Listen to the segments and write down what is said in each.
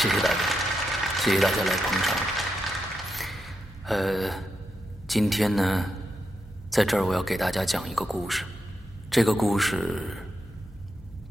谢谢大家，谢谢大家来捧场。呃，今天呢，在这儿我要给大家讲一个故事，这个故事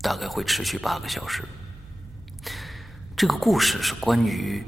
大概会持续八个小时。这个故事是关于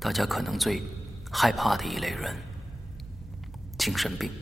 大家可能最害怕的一类人——精神病。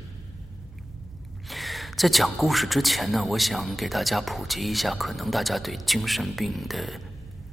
在讲故事之前呢，我想给大家普及一下，可能大家对精神病的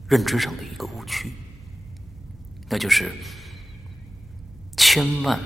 认知上的一个误区，那就是千万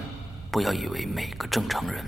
不要以为每个正常人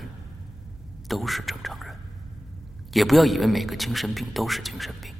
都是正常人，也不要以为每个精神病都是精神病。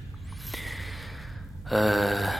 呃，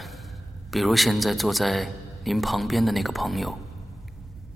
比如现在坐在您旁边的那个朋友，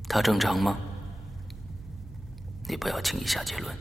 他正常吗？你不要轻易下结论。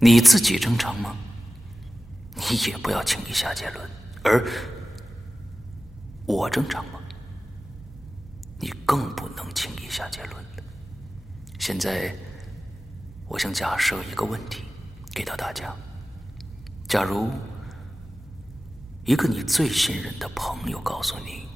你自己正常吗？你也不要轻易下结论。而我正常吗？你更不能轻易下结论了。现在，我想假设一个问题给到大家：假如一个你最信任的朋友告诉你，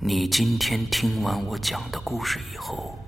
你今天听完我讲的故事以后，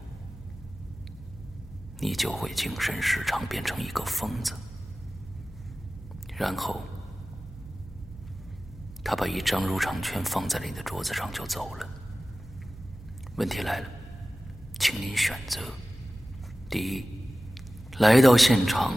你就会精神失常，变成一个疯子，然后。他把一张入场券放在了你的桌子上，就走了。问题来了，请您选择：第一，来到现场，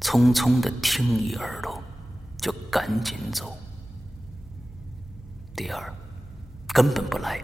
匆匆的听一耳朵，就赶紧走；第二，根本不来，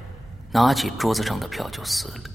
拿起桌子上的票就撕了；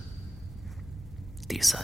第三，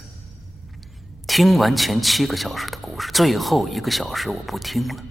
听完前七个小时的故事，最后一个小时我不听了。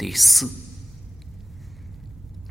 第四，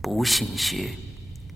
不信邪，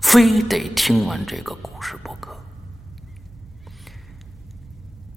非得听完这个故事不可。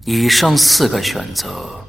以上四个选择，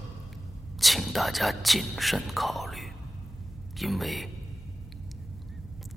请大家谨慎考虑，因为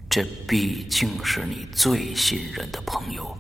这毕竟是你最信任的朋友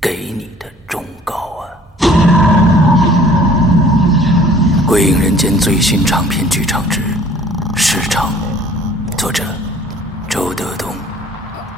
给你的忠告啊！《鬼影人间》最新长篇剧场之。市场，作者周德东，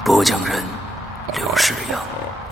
播讲人刘世阳。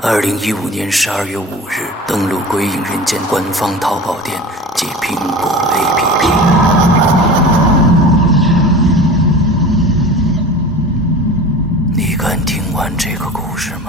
二零一五年十二月五日，登录《鬼影人间》官方淘宝店及苹果 APP。你敢听完这个故事吗？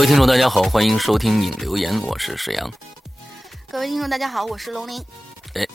各位听众，大家好，欢迎收听影留言，我是石阳。各位听众，大家好，我是龙鳞。哎，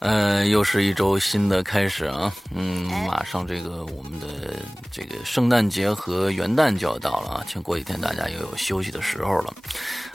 呃，又是一周新的开始啊，嗯，马上这个我们的这个圣诞节和元旦就要到了啊，请过几天大家又有休息的时候了。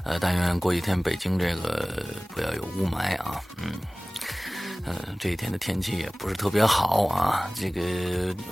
呃，但愿过几天北京这个不要有雾霾啊，嗯，嗯，这几天的天气也不是特别好啊，这个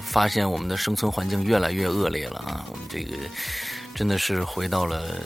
发现我们的生存环境越来越恶劣了啊，我们这个。真的是回到了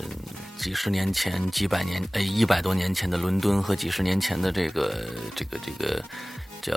几十年前、几百年、哎一百多年前的伦敦和几十年前的这个、这个、这个叫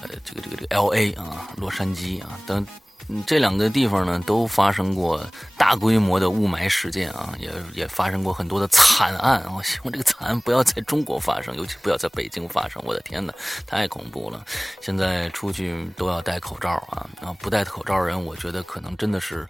呃这个、这个、这个 L A 啊，洛杉矶啊等，等这两个地方呢，都发生过大规模的雾霾事件啊，也也发生过很多的惨案啊。我希望这个惨案不要在中国发生，尤其不要在北京发生。我的天哪，太恐怖了！现在出去都要戴口罩啊，啊，不戴口罩人，我觉得可能真的是，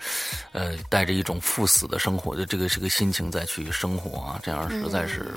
呃，带着一种赴死的生活的这个这个心情再去生活啊，这样实在是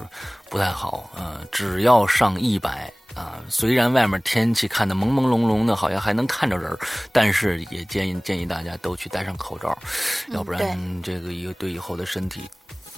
不太好。呃，只要上一百。啊，虽然外面天气看得朦朦胧胧的，好像还能看着人但是也建议建议大家都去戴上口罩，要不然这个一个对以后的身体。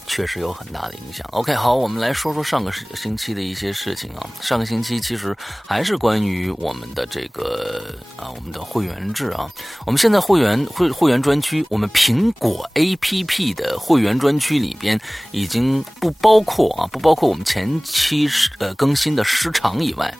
确实有很大的影响。OK，好，我们来说说上个星期的一些事情啊。上个星期其实还是关于我们的这个啊，我们的会员制啊。我们现在会员会会员专区，我们苹果 APP 的会员专区里边已经不包括啊，不包括我们前期呃更新的时长以外，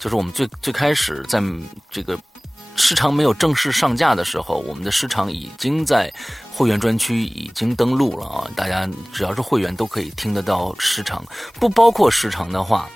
就是我们最最开始在这个。市场没有正式上架的时候，我们的市场已经在会员专区已经登录了啊！大家只要是会员都可以听得到时长，不包括时长的话。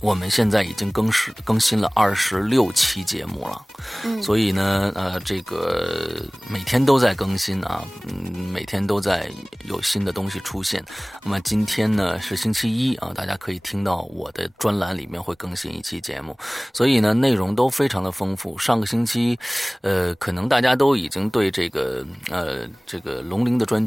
我们现在已经更新更新了二十六期节目了，嗯，所以呢，呃，这个每天都在更新啊，嗯，每天都在有新的东西出现。那么今天呢是星期一啊，大家可以听到我的专栏里面会更新一期节目，所以呢内容都非常的丰富。上个星期，呃，可能大家都已经对这个呃这个龙鳞的专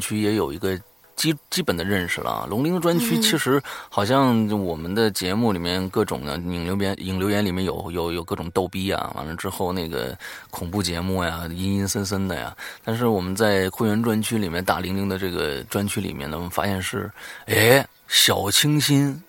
区也有一个。基基本的认识了啊，龙鳞的专区其实好像我们的节目里面各种的引留言引留言里面有有有各种逗逼啊，完了之后那个恐怖节目呀，阴阴森森的呀。但是我们在会员专区里面大玲玲的这个专区里面呢，我们发现是哎小清新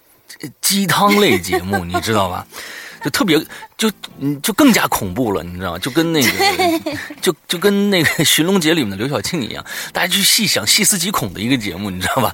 鸡汤类节目，你知道吧？就特别就嗯就更加恐怖了，你知道吗？就跟那个就就跟那个《寻龙诀》里面的刘晓庆一样，大家去细想、细思极恐的一个节目，你知道吧？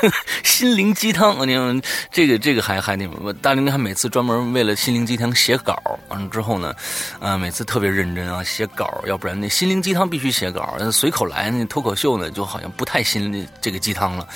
心灵鸡汤，你看这个这个还还那什么？大玲玲还每次专门为了心灵鸡汤写稿，完了之后呢，啊，每次特别认真啊写稿，要不然那心灵鸡汤必须写稿，随口来那脱口秀呢就好像不太心这个鸡汤了，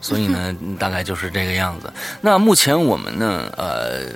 所以呢 大概就是这个样子。那目前我们呢，呃。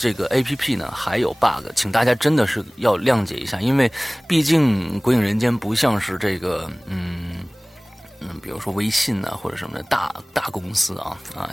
这个 A P P 呢还有 bug，请大家真的是要谅解一下，因为毕竟《鬼影人间》不像是这个，嗯嗯，比如说微信啊或者什么的大大公司啊啊，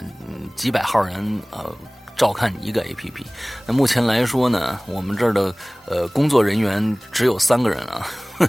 几百号人呃照看一个 A P P。那目前来说呢，我们这儿的呃工作人员只有三个人啊。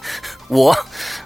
我，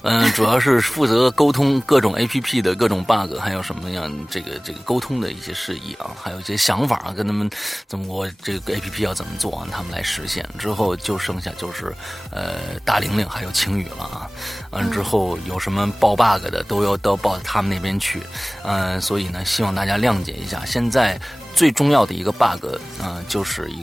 嗯，主要是负责沟通各种 A P P 的各种 bug，还有什么样这个这个沟通的一些事宜啊，还有一些想法啊，跟他们怎么我这个 A P P 要怎么做，他们来实现。之后就剩下就是呃大玲玲还有晴雨了啊。完之后有什么报 bug 的都要到报他们那边去，嗯，所以呢，希望大家谅解一下。现在最重要的一个 bug 啊，就是一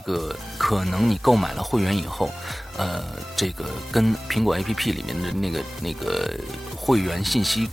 个可能你购买了会员以后。呃，这个跟苹果 A P P 里面的那个那个会员信息，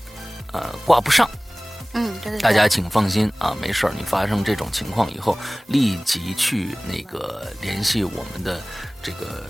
呃，挂不上。嗯，大家请放心啊，没事儿。你发生这种情况以后，立即去那个联系我们的这个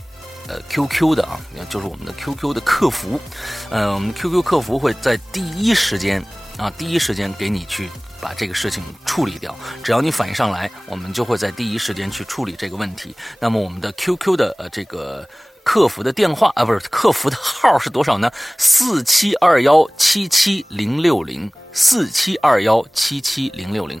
呃 Q Q 的啊，就是我们的 Q Q 的客服。呃，我们 Q Q 客服会在第一时间啊，第一时间给你去。把这个事情处理掉，只要你反应上来，我们就会在第一时间去处理这个问题。那么我们的 QQ 的呃这个客服的电话啊，不是客服的号是多少呢？四七二幺七七零六零，四七二幺七七零六零，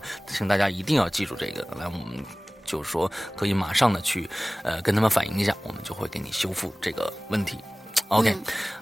请大家一定要记住这个。来，我们就是说可以马上的去呃跟他们反映一下，我们就会给你修复这个问题。OK，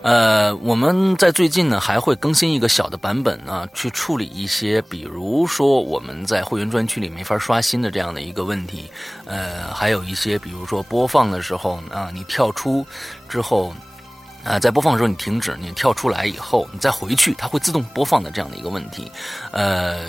呃，我们在最近呢还会更新一个小的版本啊，去处理一些，比如说我们在会员专区里没法刷新的这样的一个问题，呃，还有一些，比如说播放的时候啊，你跳出之后，啊，在播放的时候你停止，你跳出来以后你再回去，它会自动播放的这样的一个问题，呃。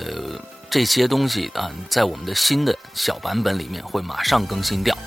这些东西啊，在我们的新的小版本里面会马上更新掉。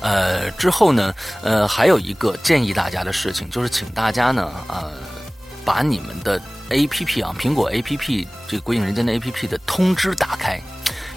呃，之后呢，呃，还有一个建议大家的事情，就是请大家呢，呃，把你们的 A P P 啊，苹果 A P P 这个《鬼影人间》的 A P P 的通知打开，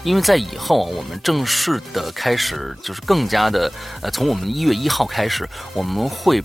因为在以后我们正式的开始，就是更加的，呃，从我们一月一号开始，我们会。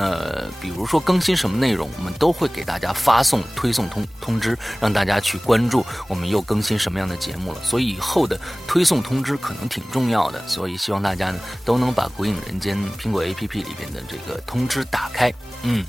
呃，比如说更新什么内容，我们都会给大家发送推送通通知，让大家去关注我们又更新什么样的节目了。所以以后的推送通知可能挺重要的，所以希望大家呢都能把《鬼影人间》苹果 APP 里边的这个通知打开。嗯。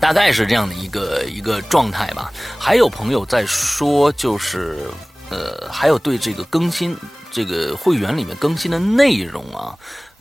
大概是这样的一个一个状态吧。还有朋友在说，就是呃，还有对这个更新这个会员里面更新的内容啊，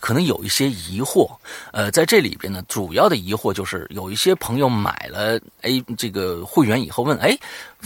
可能有一些疑惑。呃，在这里边呢，主要的疑惑就是有一些朋友买了 A 这个会员以后问，哎，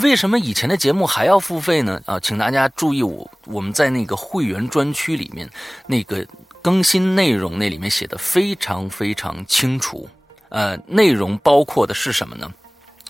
为什么以前的节目还要付费呢？啊，请大家注意，我我们在那个会员专区里面那个更新内容那里面写的非常非常清楚。呃，内容包括的是什么呢？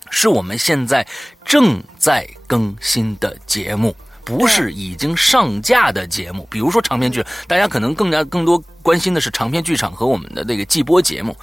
是我们现在正在更新的节目，不是已经上架的节目。比如说长篇剧，大家可能更加更多关心的是长篇剧场和我们的那个季播节目，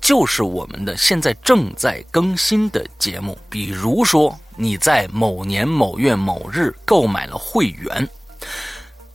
就是我们的现在正在更新的节目。比如说你在某年某月某日购买了会员，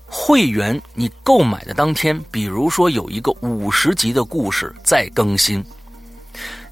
会员你购买的当天，比如说有一个五十集的故事在更新。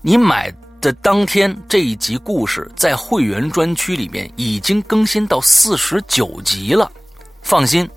你买的当天这一集故事在会员专区里面已经更新到四十九集了，放心，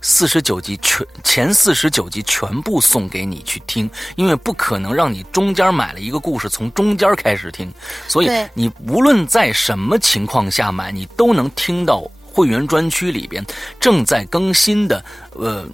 四十九集全前四十九集全部送给你去听，因为不可能让你中间买了一个故事从中间开始听，所以你无论在什么情况下买，你都能听到会员专区里边正在更新的呃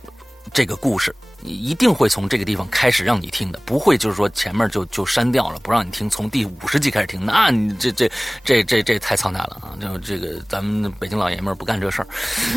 这个故事。你一定会从这个地方开始让你听的，不会就是说前面就就删掉了，不让你听，从第五十集开始听，那你这这这这这太操蛋了啊！就这个咱们北京老爷们儿不干这事儿。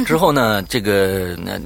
之后呢，这个那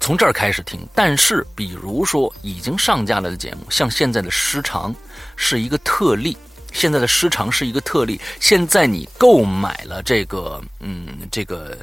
从这儿开始听，但是比如说已经上架了的节目，像现在的时长是一个特例，现在的时长是一个特例。现在你购买了这个，嗯，这个。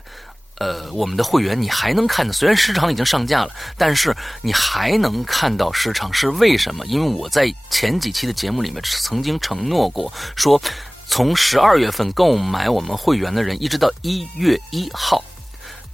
呃，我们的会员你还能看到，虽然时长已经上架了，但是你还能看到时长是为什么？因为我在前几期的节目里面曾经承诺过，说从十二月份购买我们会员的人，一直到一月一号，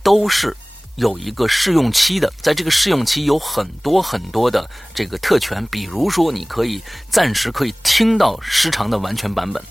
都是有一个试用期的。在这个试用期有很多很多的这个特权，比如说你可以暂时可以听到时长的完全版本。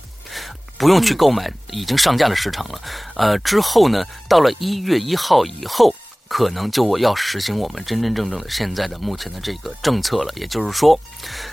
不用去购买已经上架的时长了，呃，之后呢，到了一月一号以后，可能就要实行我们真真正正的现在的目前的这个政策了。也就是说，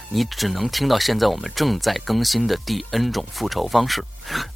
你只能听到现在我们正在更新的第 N 种复仇方式，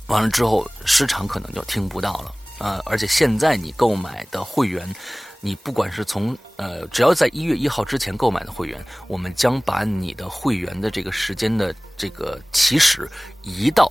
完了之后时长可能就听不到了。呃，而且现在你购买的会员，你不管是从呃，只要在一月一号之前购买的会员，我们将把你的会员的这个时间的这个起始移到。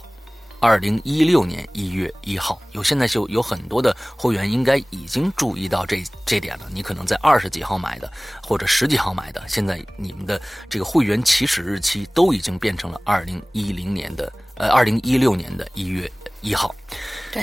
二零一六年一月一号，有现在就有很多的会员应该已经注意到这这点了。你可能在二十几号买的，或者十几号买的，现在你们的这个会员起始日期都已经变成了二零一零年的呃二零一六年的一月。一号，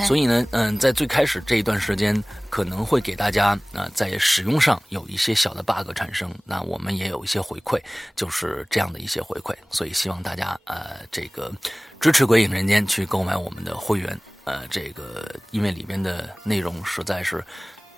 所以呢，嗯，在最开始这一段时间，可能会给大家啊，在使用上有一些小的 bug 产生，那我们也有一些回馈，就是这样的一些回馈，所以希望大家呃，这个支持鬼影人间去购买我们的会员，呃，这个因为里面的内容实在是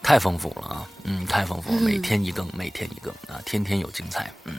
太丰富了啊，嗯，太丰富，每天一更，每天一更啊，天天有精彩，嗯。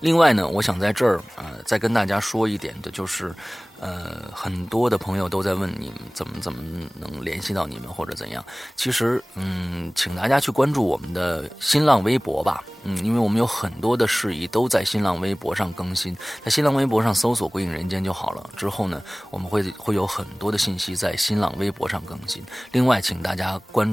另外呢，我想在这儿呃，再跟大家说一点的就是。呃，很多的朋友都在问你们怎么怎么能联系到你们或者怎样。其实，嗯，请大家去关注我们的新浪微博吧。嗯，因为我们有很多的事宜都在新浪微博上更新，在新浪微博上搜索“鬼影人间”就好了。之后呢，我们会会有很多的信息在新浪微博上更新。另外，请大家关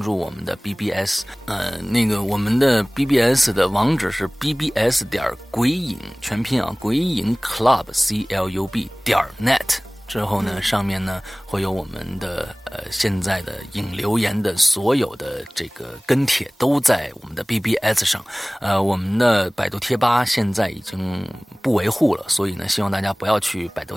注我们的 BBS，呃，那个我们的 BBS 的网址是 BBS 点鬼影全拼啊，鬼影 Club C L U B 点 net。之后呢，上面呢会有我们的呃现在的引留言的所有的这个跟帖都在我们的 BBS 上，呃，我们的百度贴吧现在已经不维护了，所以呢，希望大家不要去百度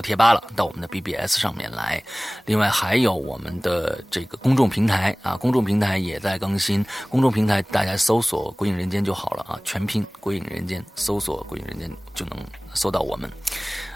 贴吧了，到我们的 BBS 上面来。另外还有我们的这个公众平台啊，公众平台也在更新，公众平台大家搜索“鬼影人间”就好了啊，全拼“鬼影人间”，搜索“鬼影人间”就能搜到我们。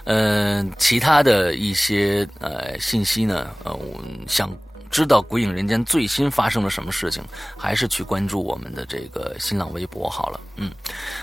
嗯，其他的一些呃信息呢，呃，我想知道《鬼影人间》最新发生了什么事情，还是去关注我们的这个新浪微博好了。嗯，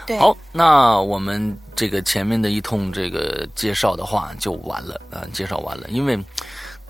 对，好，那我们这个前面的一通这个介绍的话就完了啊、介绍完了，因为。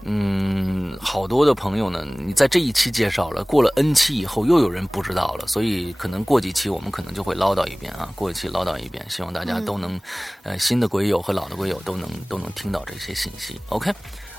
嗯，好多的朋友呢，你在这一期介绍了，过了 N 期以后又有人不知道了，所以可能过几期我们可能就会唠叨一遍啊，过几期唠叨一遍，希望大家都能，呃，新的鬼友和老的鬼友都能都能听到这些信息。OK，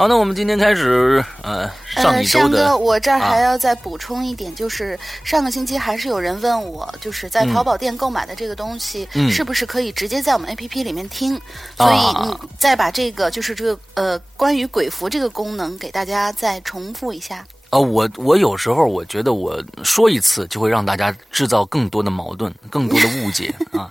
好，那我们今天开始，呃，上呃，一周的，山哥，我这儿啊还要再补充一点，就是上个星期还是有人问我，就是在淘宝店购买的这个东西，嗯是不是可以直接在我们 APP 里面听？所以啊你再把这个就是这个呃关于鬼符这个功能给大家再重复一下。啊，我我有时候我觉得我说一次就会让大家制造更多的矛盾，更多的误解 啊，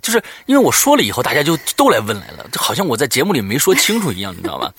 就是因为我说了以后，大家就都来问来了，就好像我在节目里没说清楚一样，你知道吧？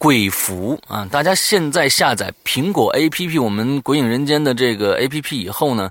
鬼符啊，大家现在下载苹果 APP，我们《鬼影人间》的这个 APP 以后呢，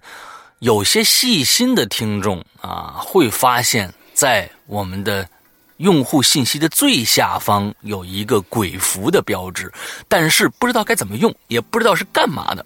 有些细心的听众啊，会发现，在我们的用户信息的最下方有一个鬼符的标志，但是不知道该怎么用，也不知道是干嘛的。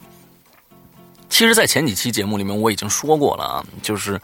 其实，在前几期节目里面我已经说过了啊，就是，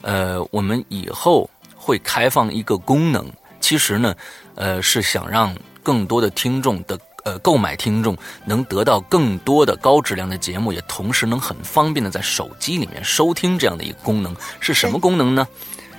呃，我们以后会开放一个功能，其实呢，呃，是想让更多的听众的呃购买听众能得到更多的高质量的节目，也同时能很方便的在手机里面收听这样的一个功能。是什么功能呢？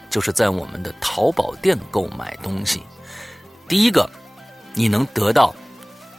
就是在我们的淘宝店购买东西。第一个，你能得到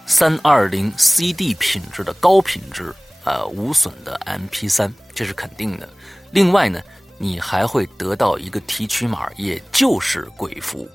三二零 CD 品质的高品质呃无损的 MP 3这是肯定的。另外呢，你还会得到一个提取码，也就是鬼符。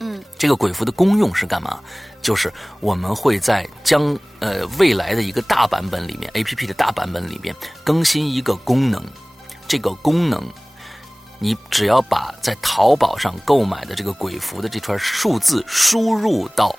嗯，这个鬼符的功用是干嘛？就是我们会在将呃未来的一个大版本里面，A P P 的大版本里面更新一个功能，这个功能，你只要把在淘宝上购买的这个鬼符的这串数字输入到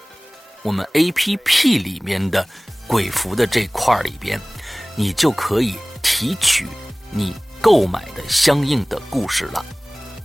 我们 A P P 里面的鬼符的这块里边，你就可以提取你购买的相应的故事了。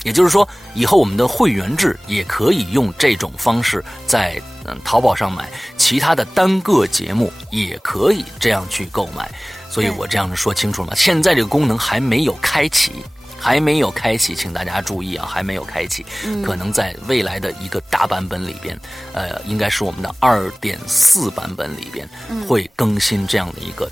也就是说，以后我们的会员制也可以用这种方式在嗯淘宝上买，其他的单个节目也可以这样去购买。所以我这样说清楚了吗？现在这个功能还没有开启，还没有开启，请大家注意啊，还没有开启，可能在未来的一个大版本里边，呃，应该是我们的二点四版本里边会更新这样的一个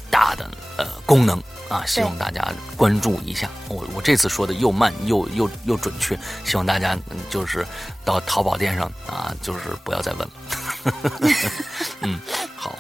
大的呃功能。啊，希望大家关注一下。我我这次说的又慢又又又准确，希望大家嗯就是到淘宝店上啊，就是不要再问了。嗯，好，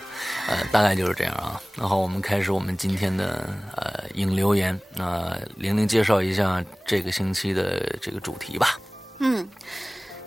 呃，大概就是这样啊。然后我们开始我们今天的呃影留言。那玲玲介绍一下这个星期的这个主题吧。嗯，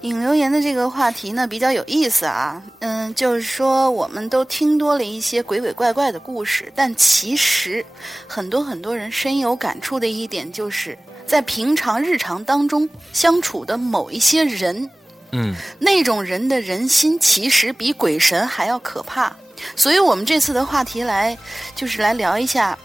引留言的这个话题呢比较有意思啊，嗯，就是说我们都听多了一些鬼鬼怪怪的故事，但其实很多很多人深有感触的一点，就是在平常日常当中相处的某一些人，嗯那种人的人心其实比鬼神还要可怕。所以我们这次的话题来就是来聊一下，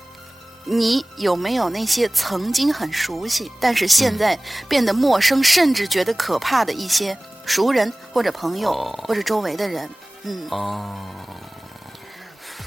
你有没有那些曾经很熟悉，但是现在变得陌生，甚至觉得可怕的一些熟人或者朋友、哦或者周围的人？嗯，哦，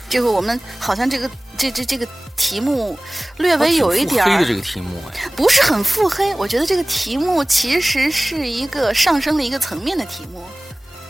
这个我们好像这个这这这个题目略微有一点儿挺腹黑的这个题目哎，不是很腹黑，我觉得这个题目其实是一个上升了一个层面的题目。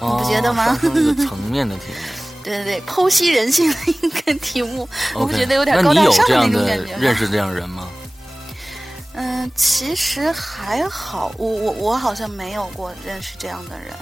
你不觉得吗上升一个层面的题目。对对对，剖析人性的一个题目，我不觉得有点高大上的那种感觉？认识这样人吗？嗯，其实还好，我我我好像没有过认识这样的人，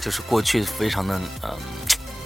就是过去非常的嗯，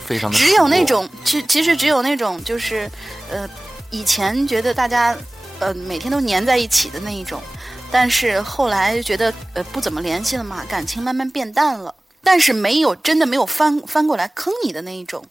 非常的只有那种，其其实只有那种，就是呃，以前觉得大家呃每天都粘在一起的那一种，但是后来觉得呃不怎么联系了嘛，感情慢慢变淡了，但是没有真的没有翻翻过来坑你的那一种。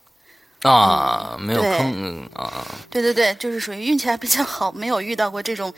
啊，没有对坑嗯啊。对对对，就是属于运气还比较好，没有遇到过这种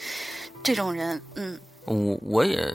这种人。嗯，我我也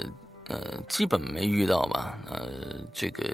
呃基本没遇到吧，呃，这个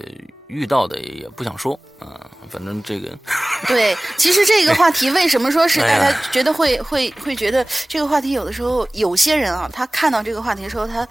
遇到的也不想说啊、反正这个 对，其实这个话题为什么说是 大哎家觉得会会会觉得这个话题有的时候有些人啊，他看到这个话题的时候，他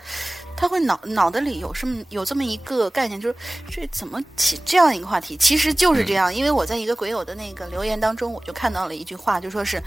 他会脑脑袋里有什么有这么一个概念，就是这怎么起这样一个话题？其实就是这样，因为我在一个鬼友的那个留言当中，我就看到了一句话，就说是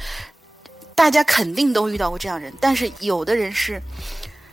大家肯定都遇到过这样人，但是有的人是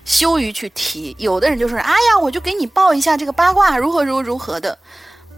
羞于去提，有的人就是哎呀，我就给你报一下这个八卦如何如何如何的，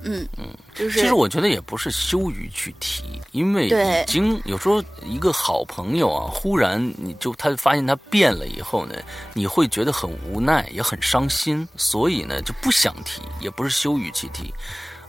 嗯嗯，就是其实我觉得也不是羞于去提，因为已经有时候一个好朋友啊，忽然你就他发现他变了以后呢，你会觉得很无奈，也很伤心，所以呢就不想提，也不是羞于去提。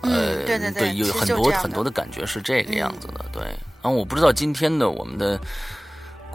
嗯呃，对对对有很多很多的感觉是这个样子的，对。然后我不知道今天的我们的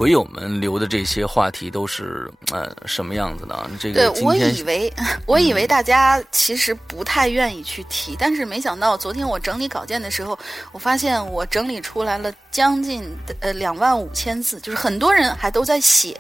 鬼友们留的这些话题都是呃什么样子的啊？这对我个今天以为我以为大家其实不太愿意去提，但是没想到昨天我整理稿件的时候，我发现我整理出来了将近呃两万五千字，就是很多人还都在写，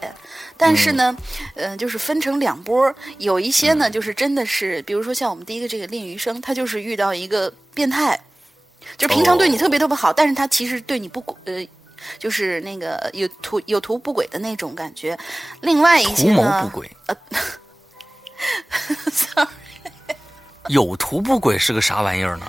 但是呢，呃，就是分成两波儿，有一些呢就是真的是，比如说像我们第一个这个令余生，他就是遇到一个变态，就平常对你特别特别好，但是他其实对你不轨呃。就是那个有图有图不轨的那种感觉，另外一些呢，谋不轨，有图不轨是个啥玩意儿呢？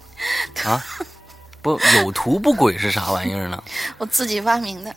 啊，不，有图不轨是啥玩意儿呢？我自己发明的。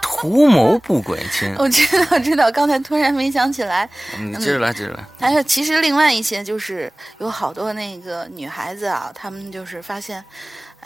图谋不轨，亲，我知道，知道，刚才突然没想起来。你接着来，接着来。还有，其实另外一些就是有好多那个女孩子啊，她们就是发现，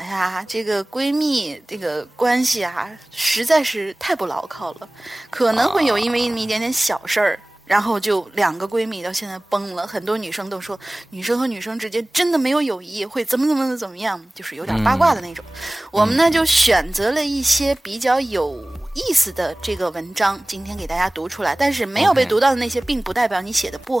哎呀，这个闺蜜这个关系啊，实在是太不牢靠了，可能会有因为那么一点点小事儿。然后就两个闺蜜到现在崩了，很多女生都说女生和女生之间真的没有友谊，会怎么怎么怎么样，就是有点八卦的那种。我们呢就选择了一些比较有意思的这个文章，今天给大家读出来。但是没有被读到的那些，并不代表你写的不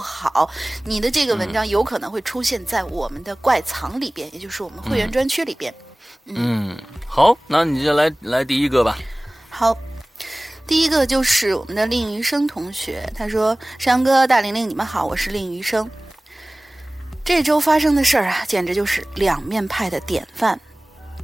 好，你的这个文章有可能会出现在我们的怪藏里边，也就是我们会员专区里边。嗯，好，那你就来来第一个吧。好，第一个就是我们的令余生同学，他说：“山哥、大玲玲，你们好，我是令余生。这周发生的事儿啊，简直就是两面派的典范。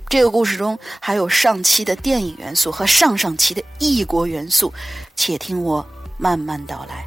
这个故事中还有上期的电影元素和上上期的异国元素，且听我慢慢道来。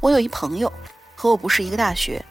我有一朋友和我不是一个大学，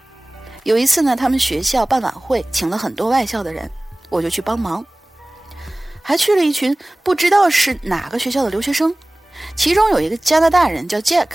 有一次呢，他们学校办晚会，请了很多外校的人，我就去帮忙。”还去了一群不知道是哪个学校的留学生，其中有一个加拿大人叫 Jack，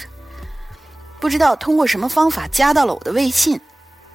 不知道通过什么方法加到了我的微信，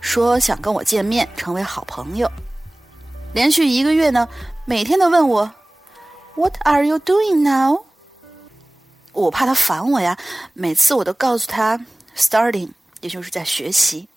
说想跟我见面，成为好朋友。连续一个月呢，每天都问我 What are you doing now？我怕他烦我呀，每次我都告诉他 Starting，也就是在学习。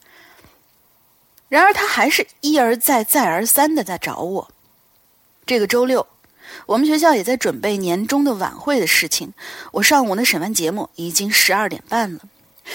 然而他还是一而再、再而三的在找我。这个周六。我们学校也在准备年终的晚会的事情。我上午呢审完节目，已经十二点半了。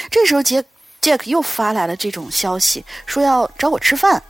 这时候杰杰克又发来了这种消息，说要找我吃饭。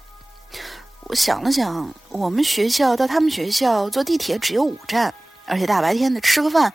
我想了想，我们学校到他们学校坐地铁只有五站，而且大白天的吃个饭，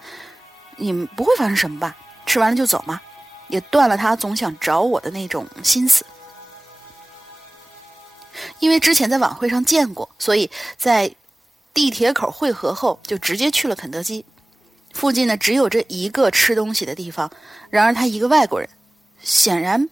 你们不会发生什么吧？吃完了就走嘛，也断了他总想找我的那种心思。因为之前在晚会上见过，所以在。地铁口汇合后，就直接去了肯德基。附近呢只有这一个吃东西的地方。然而他一个外国人，显然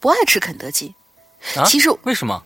不爱吃肯德基。啊？其实为什么？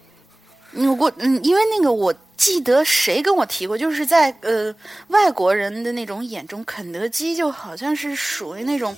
嗯，我嗯，因为那个我记得谁跟我提过，就是在呃外国人的那种眼中，肯德基就好像是属于那种。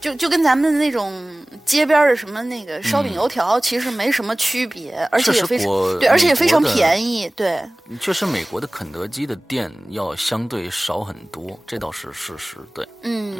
就就跟咱们的那种街边的什么那个烧饼油条，其实没什么区别，而且也非常对，而且也非常便宜。对，确实美国的肯德基的店要相对少很多，这倒是事实。对，嗯，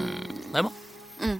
来吧。嗯，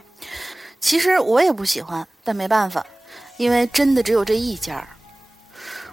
其实我也不喜欢，但没办法，因为真的只有这一家，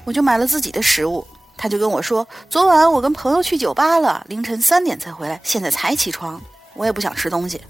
我就买了自己的食物。他就跟我说，昨晚我跟朋友去酒吧了，凌晨三点才回来，现在才起床，我也不想吃东西。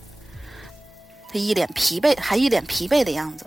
他一脸疲惫，还一脸疲惫的样子。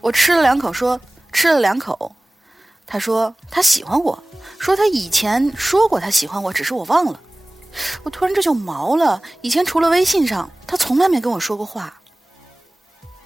我吃了两口，说吃了两口。他说他喜欢我，说他以前说过他喜欢我，只是我忘了。我突然这就毛了。以前除了微信上，他从来没跟我说过话。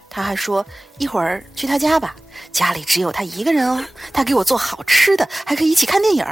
他还说一会儿去他家吧，家里只有他一个人哦。他给我做好吃的，还可以一起看电影。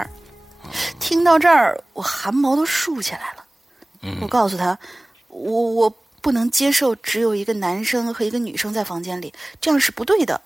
听到这儿，我汗毛都竖起来了。我告诉他，我我。不能接受只有一个男生和一个女生在房间里，这样是不对的。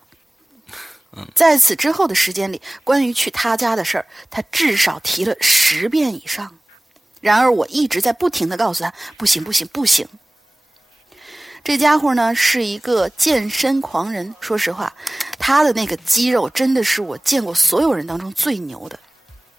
在此之后的时间里，关于去他家的事儿，他至少提了十遍以上。然而，我一直在不停的告诉他：不行，不行，不行。这家伙呢是一个健身狂人，说实话，他的那个肌肉真的是我见过所有人当中最牛的。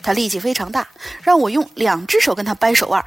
他力气非常大，让我用两只手跟他掰手腕，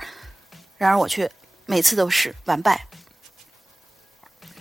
然而我却每次都是完败。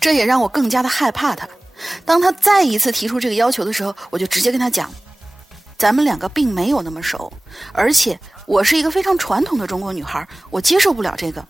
这也让我更加的害怕他。当他再一次提出这个要求的时候，我就直接跟他讲：“咱们两个并没有那么熟，而且我是一个非常传统的中国女孩，我接受不了这个。”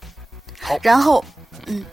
好然后，嗯。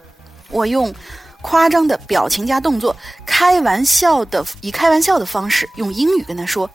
我用夸张的表情加动作，开玩笑的以开玩笑的方式用英语跟他说：“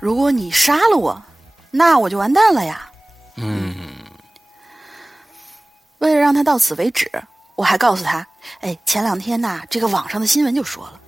如果你杀了我，那我就完蛋了呀。”嗯。为了让他到此为止，我还告诉他：“哎，前两天呐，这个网上的新闻就说了，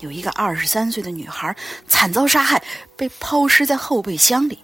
有一个二十三岁的女孩惨遭杀害，被抛尸在后备箱里。”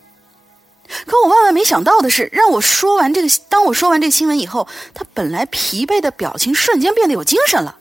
可我万万没想到的是，让我说完这个，当我说完这个新闻以后，他本来疲惫的表情瞬间变得有精神了，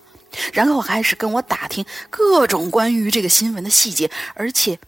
然后开始跟我打听各种关于这个新闻的细节，而且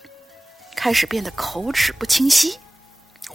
开始变得口齿不清晰。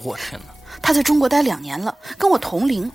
我天哪！他在中国待两年了，跟我同龄，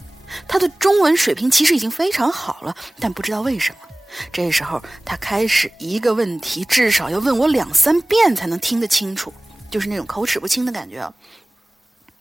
他的中文水平其实已经非常好了，但不知道为什么，这时候他开始一个问题至少要问我两三遍才能听得清楚，就是那种口齿不清的感觉。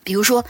比如说，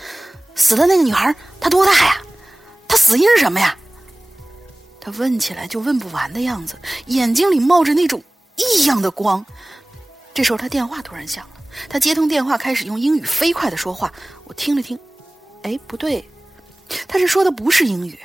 死的那个女孩她多大呀？她死因是什么呀？他问起来就问不完的样子，眼睛里冒着那种异样的光。这时候他电话突然响了，他接通电话，开始用英语飞快的说话。我听了听，哎，不对，他是说的不是英语。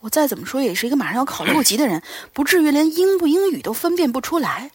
我再怎么说也是一个马上要考六级的人，不至于连英不英语都分辨不出来。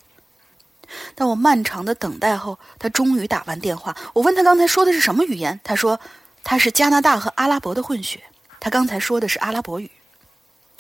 当我漫长的等待后，他终于打完电话。我问他刚才说的是什么语言，他说他是加拿大和阿拉伯的混血。他刚才说的是阿拉伯语。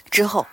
之后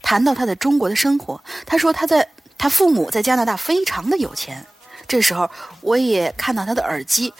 谈到他在中国的生活，他说他在他父母在加拿大非常的有钱。这时候我也看到他的耳机，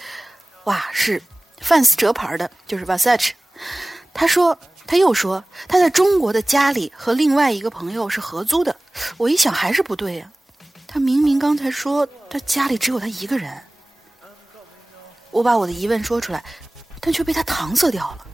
哇，是范思哲牌的，就是 Versace。他说他又说他在中国的家里和另外一个朋友是合租的。我一想还是不对呀。他明明刚才说他家里只有他一个人，我把我的疑问说出来，但却被他搪塞掉了。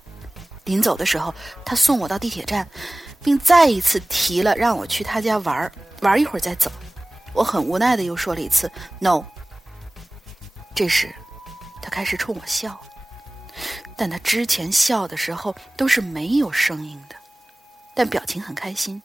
临走的时候，他送我到地铁站，并再一次提了让我去他家玩玩一会儿再走。我很无奈的又说了一次 “no”。这时，他开始冲我笑，但他之前笑的时候都是没有声音的，但表情很开心。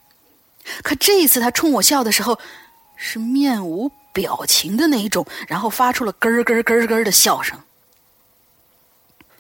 可这一次他冲我笑的时候。是面无表情的那一种，然后发出了咯咯咯咯的笑声。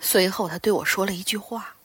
随后他对我说了一句话，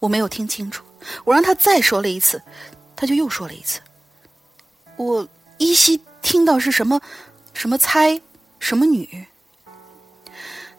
我没有听清楚。我让他再说了一次，他就又说了一次。我依稀听到是什么什么猜什么女。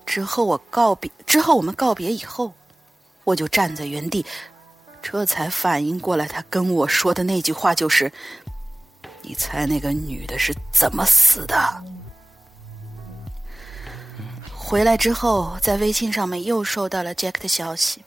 之后我告别，之后我们告别以后，我就站在原地，这才反应过来，他跟我说的那句话就是。你猜那个女的是怎么死的？回来之后，在微信上面又收到了 Jack 的消息，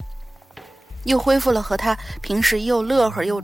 又恢复了和他平时又乐呵又，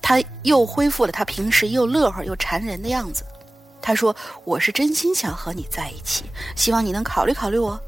他又恢复了他平时又乐呵又缠人的样子。他说：“我是真心想和你在一起，希望你能考虑考虑我。”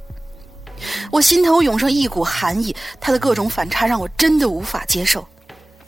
我心头涌上一股寒意，他的各种反差让我真的无法接受。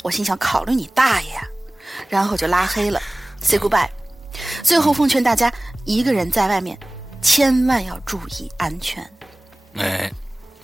我心想：“考虑你大爷！”然后就拉黑了。Say goodbye。最后奉劝大家，一个人在外面，千万要注意安全。哎，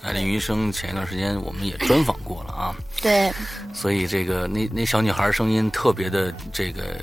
艾琳余生前一段时间我们也专访过了啊。对。所以这个那那小女孩声音特别的这个呃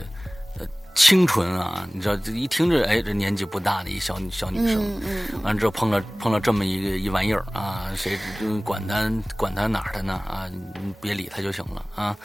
清纯啊，你知道这一听这哎这年纪不大的一小小女生，嗯嗯。完之后碰了碰了这么一个一玩意儿啊，谁管他管他哪儿的呢啊？你别理他就行了啊。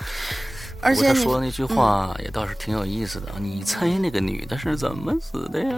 而且他说的那句话也倒是挺有意思的。你猜那个女的是怎么死的呀？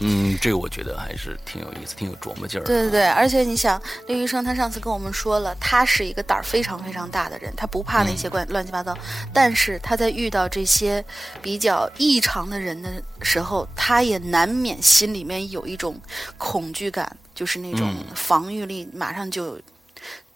嗯，这个我觉得还是挺有意思，挺有琢磨劲儿。对对对，而且你想，刘医生他上次跟我们说了，他是一个胆儿非常非常大的人，他不怕那些乱乱七八糟。但是他在遇到这些比较异常的人的时候，他也难免心里面有一种恐惧感，就是那种防御力马上就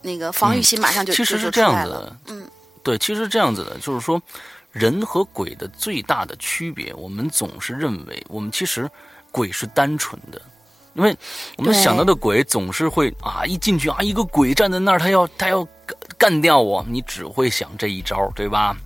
那个防御心马上就其实是这样子。嗯。对，其实这样子的，就是说，人和鬼的最大的区别，我们总是认为，我们其实鬼是单纯的，因为我们想到的鬼总是会啊，一进去啊，一个鬼站在那儿，他要他要干干掉我，你只会想这一招，对吧？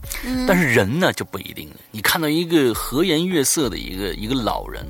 但是人呢就不一定了。你看到一个和颜悦色的一个一个老人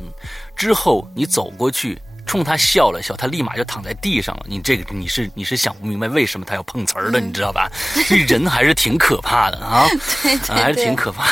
之后，你走过去。冲他笑了笑，他立马就躺在地上了。你这个你是你是想不明白为什么他要碰瓷儿的，你知道吧？这人还是挺可怕的啊，还是挺可怕。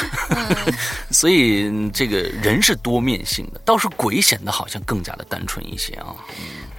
所以这个人是多面性的，倒是鬼显得好像更加的单纯一些啊。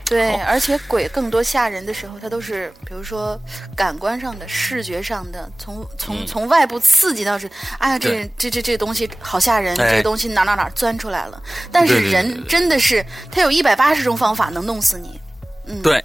对，而且鬼更多吓人的时候，它都是比如说感官上的、视觉上的，从从从外部刺激到是，哎呀，这这这这东西好吓人，这东西哪哪哪钻出来了。但是人真的是，他有一百八十种方法能弄死你。嗯，对。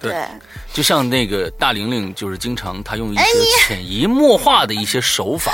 对，就像那个大玲玲，就是经常她用一些潜移默化的一些手法，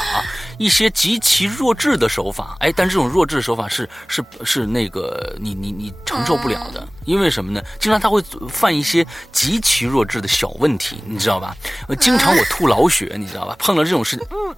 一些极其弱智的手法。哎，但这种弱智手法是是是那个你你你承受不了的，因为什么呢？经常他会犯一些极其弱智的小问题，你知道吧？经常我吐老血，你知道吧？碰到这种事情，嗯，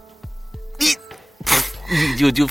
你你就就。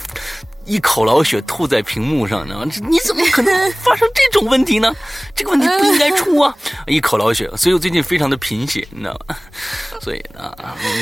一口老血吐在屏幕上呢，你怎么可能 发生这种问题呢？这个问题不应该出啊！一口老血，所以我最近非常的贫血，你知道吗？所以呢，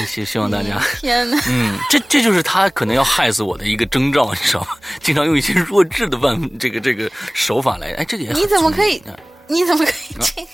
希希望大家，天哪，嗯，这这就是他可能要害死我的一个征兆，你知道吗？经常用一些弱智的办这个这个手法来，哎，这个也你怎么可以？你怎么可以这个？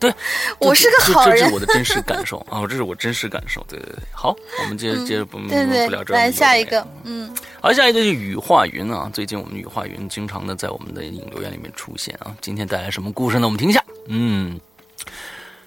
对，我是个好人。这是我的真实感受啊！这是我真实感受。对对对，好，我们接着接着不不聊这。来下一个，嗯，好，下一个是雨化云啊。最近我们雨化云经常的在我们的影留言里面出现啊。今天带来什么故事呢？我们听一下。嗯，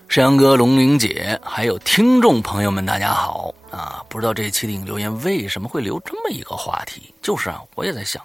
山羊哥、龙玲姐，还有听众朋友们，大家好啊！不知道这一期的影留言为什么会留这么一个话题？就是啊，我也在想，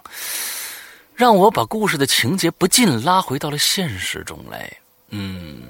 让我把故事的情节不禁拉回到了现实中来。嗯。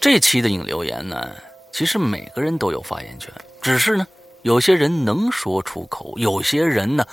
这期的引留言呢，其实每个人都有发言权，只是呢，有些人能说出口，有些人呢，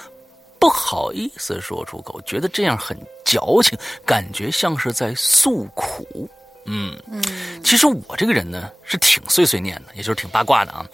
不好意思说出口，觉得这样很矫情，感觉像是在诉苦。嗯嗯，其实我这个人呢，是挺碎碎念的，也就是挺八卦的啊，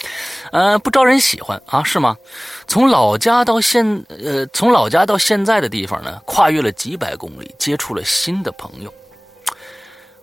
呃，不招人喜欢啊，是吗？从老家到现，呃，从老家到现在的地方呢，跨越了几百公里，接触了新的朋友。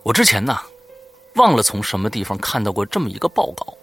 我之前呢。忘了从什么地方看到过这么一个报告，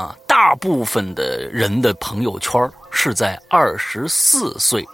啊，大部分的人的朋友圈是在二十四岁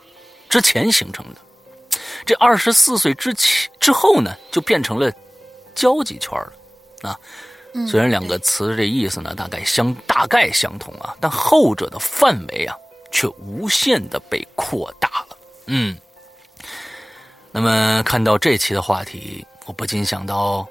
之前形成的，这二十四岁之前之后呢，就变成了交际圈了，啊，虽然两个词这意思呢大概相大概相同啊，但后者的范围啊却无限的被扩大了，嗯，那么看到这期的话题，我不禁想到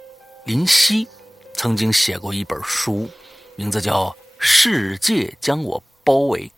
林夕。曾经写过一本书，名字叫《世界将我包围》。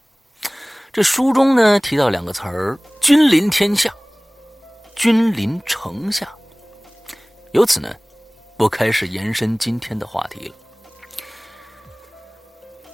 这书中呢提到两个词儿：“君临天下，君临城下。”由此呢，我开始延伸今天的话题了。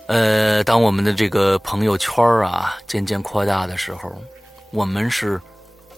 呃，当我们的这个朋友圈啊渐渐扩大的时候，我们是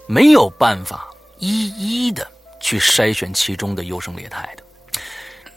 没有办法一一的去筛选其中的优胜劣汰的。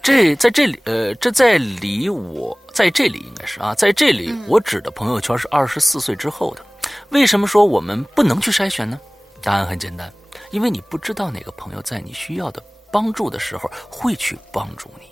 这在这里，呃，这在里我在这里应该是啊，在这里我指的朋友圈是二十四岁之后的。为什么说我们不能去筛选呢？答案很简单，因为你不知道哪个朋友在你需要的帮助的时候会去帮助你。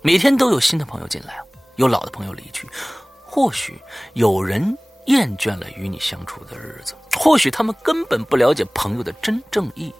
每天都有新的朋友进来，有老的朋友离去，或许有人厌倦了与你相处的日子，或许他们根本不了解朋友的真正意义。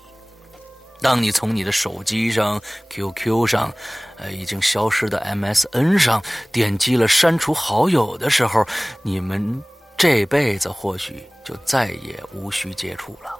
当你从你的手机上、QQ 上，呃，已经消失的 MSN 上点击了删除好友的时候，你们这辈子或许就再也无需接触了。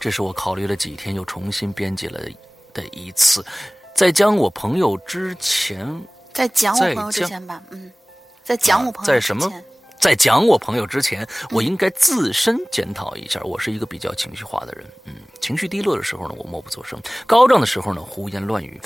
这是我考虑了几天，又重新编辑了的一次。在讲我朋友之前，在讲我朋友之前吧，嗯，在讲我朋友之前。在讲我朋友之前，我应该自身检讨一下。我是一个比较情绪化的人，嗯，情绪低落的时候呢，我默不作声；高涨的时候呢，胡言乱语。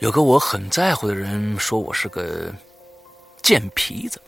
有个我很在乎的人说我是个贱皮子。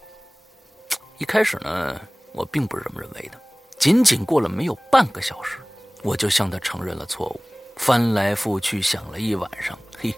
一开始呢，我并不是这么认为的。仅仅过了没有半个小时，我就向他承认了错误，翻来覆去想了一晚上。嘿，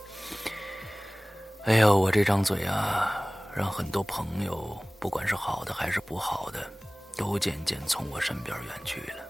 哎呦，我这张嘴啊！让很多朋友，不管是好的还是不好的，都渐渐从我身边远去了。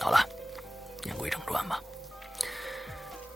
好了，言归正传吧。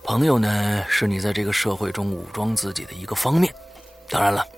朋友呢，是你在这个社会中武装自己的一个方面。当然了，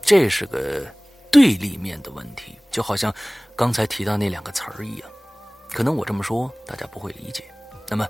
这是个对立面的问题，就好像刚才提到那两个词儿一样。可能我这么说大家不会理解。那么，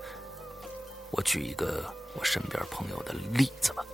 我举一个我身边朋友的例子吧。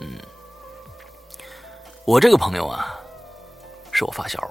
嗯，我这个朋友啊，是我发小。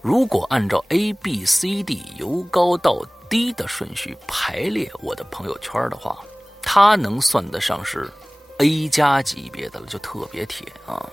如果按照 A、B、C、D 由高到低的顺序排列我的朋友圈的话，他能算得上是 A 加级别的了，就特别铁啊。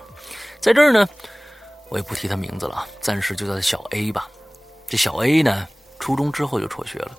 在这儿呢，我也不提他名字了，暂时就叫他小 A 吧。这小 A 呢，初中之后就辍学了。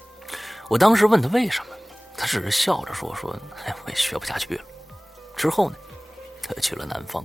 我当时问他为什么，他只是笑着说：“说哎，我也学不下去了。”之后呢？他去了南方，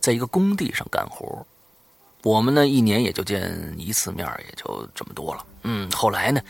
在一个工地上干活。我们呢，一年也就见一次面，也就这么多了。嗯，后来呢，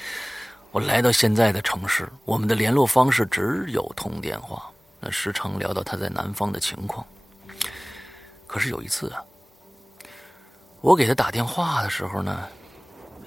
我来到现在的城市，我们的联络方式只有通电话，那时常聊到他在南方的情况。可是有一次啊，我给他打电话的时候呢，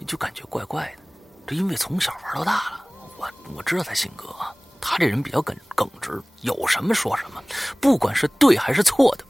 就感觉怪怪的。这因为从小玩到大了，我我知道他性格啊。他这人比较耿耿直，有什么说什么，不管是对还是错的，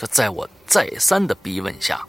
这在我再三的逼问下，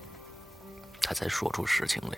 他才说出实情来。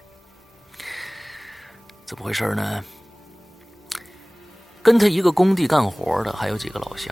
怎么回事呢？跟他一个工地干活的还有几个老乡，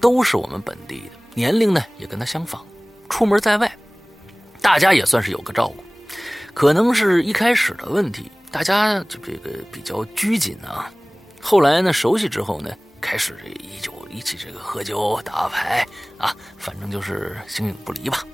都是我们本地的，年龄呢也跟他相仿。出门在外，大家也算是有个照顾。可能是一开始的问题，大家就这个比较拘谨啊。后来呢，熟悉之后呢，开始一就一起这个喝酒打牌啊，反正就是形影不离吧。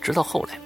直到后来，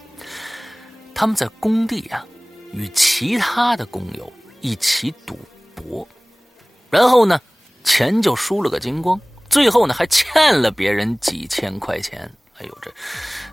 他们在工地啊，与其他的工友一起赌博，然后呢，钱就输了个精光，最后呢，还欠了别人几千块钱。哎呦，这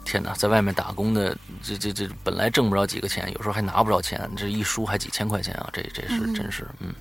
天哪，在外面打工的，这这这本来挣不着几个钱，有时候还拿不着钱，这一输还几千块钱啊，这这是真是嗯。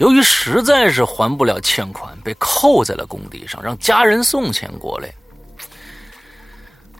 由于实在是还不了欠款，被扣在了工地上，让家人送钱过来。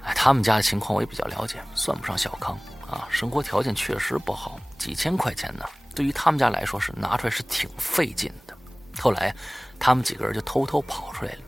哎，他们家的情况我也比较了解，算不上小康啊，生活条件确实不好。几千块钱呢，对于他们家来说是拿出来是挺费劲的。后来，他们几个人就偷偷跑出来了。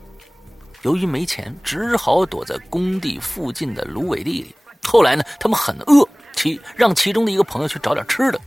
由于没钱，只好躲在工地附近的芦苇地里。后来呢，他们很饿，其让其中的一个朋友去找点吃的。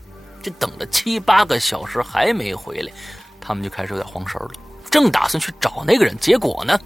就等了七八个小时还没回来，他们就开始有点慌神了。正打算去找那个人，结果呢，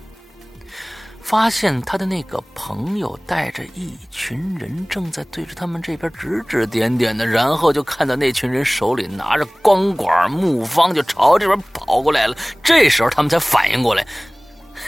发现他的那个朋友带着一群人正在对着他们这边指指点点的，然后就看到那群人手里拿着光管木方，就朝这边跑过来了。这时候他们才反应过来，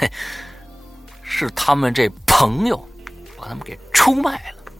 嘿，是他们这朋友把他们给出卖了。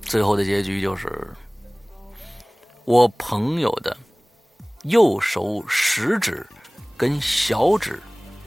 最后的结局就是。我朋友的右手食指跟小指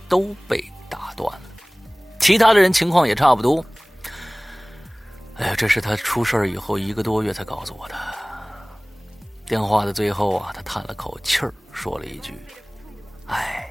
都被打断了，其他的人情况也差不多。哎呀，这是他出事以后一个多月才告诉我的。电话的最后啊，他叹了口气儿，说了一句：“哎，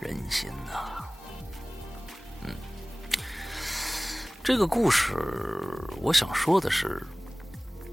人心呐。”嗯，这个故事我想说的是。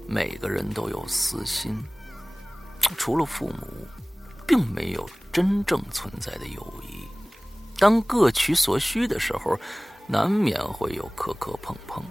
每个人都有私心，除了父母，并没有真正存在的友谊。当各取所需的时候，难免会有磕磕碰碰。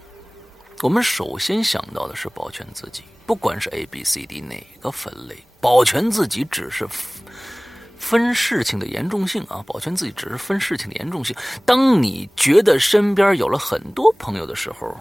我们首先想到的是保全自己，不管是 A、B、C、D 哪个分类，保全自己只是分事情的严重性啊！保全自己只是分事情的严重性。当你觉得身边有了很多朋友的时候，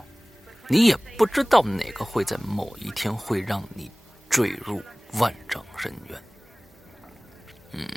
你也不知道哪个会在某一天会让你坠入万丈深渊。嗯，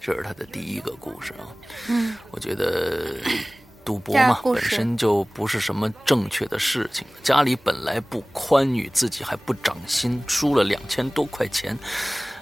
这是他的第一个故事啊。嗯，我觉得赌博嘛，本身就不是什么正确的事情。家里本来不宽裕，自己还不长心，输了两千多块钱。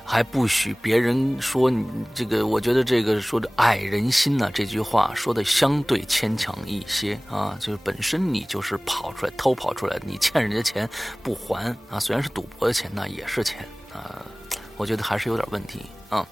还不许别人说你这个，我觉得这个说的爱人心呢，这句话说的相对牵强一些啊。就是本身你就是跑出来偷跑出来，你欠人家钱不还啊，虽然是赌博的钱，那也是钱啊。我觉得还是有点问题啊。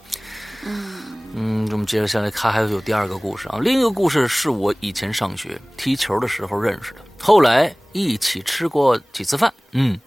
嗯嗯，那么接着下来，他还有第二个故事啊。另一个故事是我以前上学踢球的时候认识的，后来一起吃过几次饭，嗯，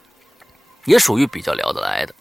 也属于比较聊得来的。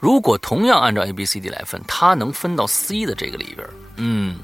如果同样按照 A、B、C、D 来分，他能分到 C 的这个里边，嗯，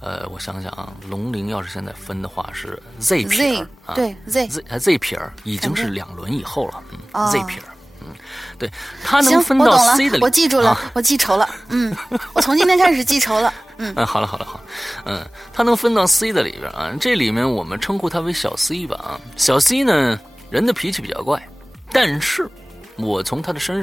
呃，我想想啊，龙鳞要是现在分的话是 Z 撇儿啊，对 Z Z 啊 Z 撇儿已经是两轮以后了，嗯哦，Z 撇儿，嗯，对，他能，分到 C 的里，，我记住了啊，我记仇了。嗯，我从今天开始记仇了。嗯，嗯，好了好了好，嗯，他能分到 C 的里边啊，这里面我们称呼他为小 C 吧啊。小 C 呢，人的脾气比较怪，但是我从他的身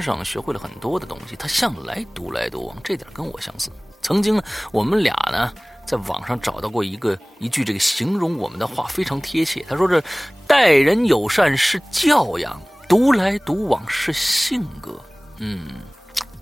上学会了很多的东西。他向来独来独往，这点跟我相似。曾经呢，我们俩呢在网上找到过一个一句这个形容我们的话，非常贴切。他说这待人友善是教养，独来独往是性格。嗯，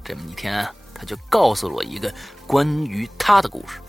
这么一天啊，他就告诉了我一个关于他的故事。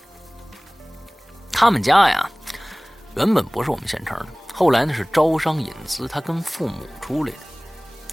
他们家呀，原本不是我们县城的，后来呢是招商引资，他跟父母出来的。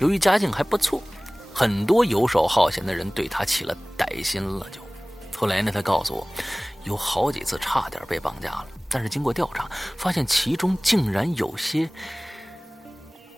由于家境还不错，很多游手好闲的人对他起了歹心了就。后来呢，他告诉我，有好几次差点被绑架了，但是经过调查，发现其中竟然有些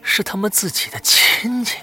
是他们自己的亲戚。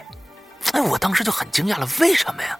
哎，我当时就很惊讶了，为什么呀？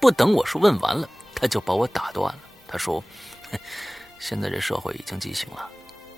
不等我说问完了，他就把我打断了。他说：“现在这社会已经畸形了，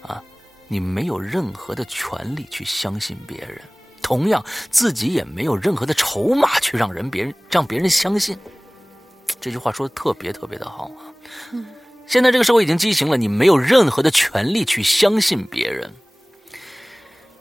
啊，你没有任何的权利去相信别人，同样自己也没有任何的筹码去让人别人 让别人相信。”这句话说的特别特别的好啊。现在这个社会已经畸形了，你没有任何的权利去相信别人，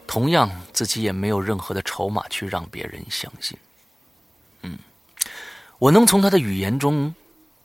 同样自己也没有任何的筹码去让别人相信。嗯，我能从他的语言中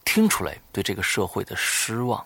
听出来对这个社会的失望，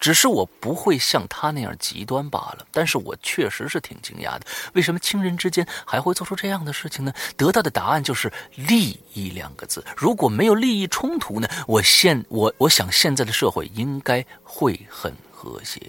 只是我不会像他那样极端罢了。但是我确实是挺惊讶的，为什么亲人之间还会做出这样的事情呢？得到的答案就是“利益”两个字。如果没有利益冲突呢？我现我我想现在的社会应该会很和谐。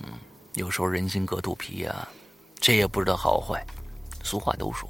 嗯，有时候人心隔肚皮呀、这也不知道好坏。俗话都说。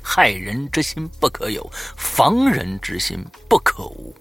害人之心不可有，防人之心不可无。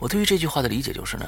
我对于这句话的理解就是呢，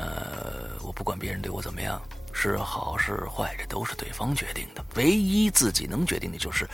我不管别人对我怎么样，是好是坏，这都是对方决定的。唯一自己能决定的就是，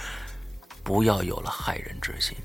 不要有了害人之心，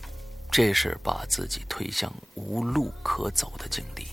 这是把自己推向无路可走的境地。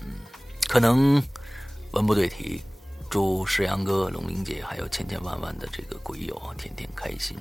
嗯，可能文不对题。祝石阳哥、龙玲姐还有千千万万的这个鬼友啊，天天开心。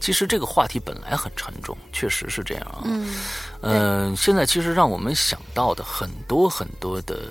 其实这个话题本来很沉重，确实是这样啊。嗯，嗯，现在其实让我们想到的很多很多的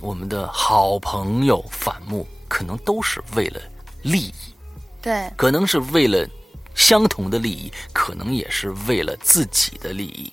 我们的好朋友反目，可能都是为了利益，对，可能是为了相同的利益，可能也是为了自己的利益。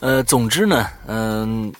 呃，总之呢，嗯、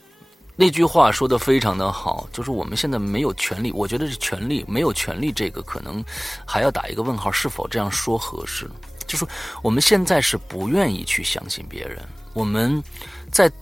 那句话说的非常的好，就是我们现在没有权利，我觉得是权利没有权利这个可能还要打一个问号，是否这样说合适？就是我们现在是不愿意去相信别人，我们在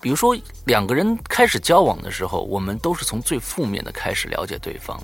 比如说两个人开始交往的时候，我们都是从最负面的开始了解对方。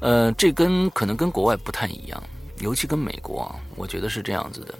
呃，这跟可能跟国外不太一样，尤其跟美国啊，我觉得是这样子的。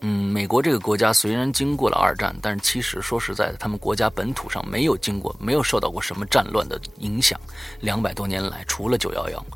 嗯，美国这个国家虽然经过了二战，但是其实说实在的，他们国家本土上没有经过，没有受到过什么战乱的影响。两百多年来，除了九幺幺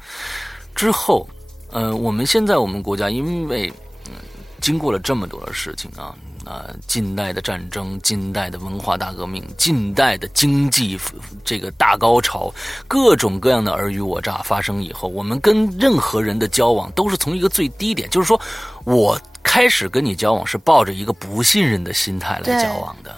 之后，呃，我们现在我们国家因为嗯经过了这么多的事情啊。啊，近代的战争、近代的文化大革命、近代的经济这个大高潮，各种各样的尔虞我诈发生以后，我们跟任何人的交往都是从一个最低点，就是说我开始跟你交往是抱着一个不信任的心态来交往的。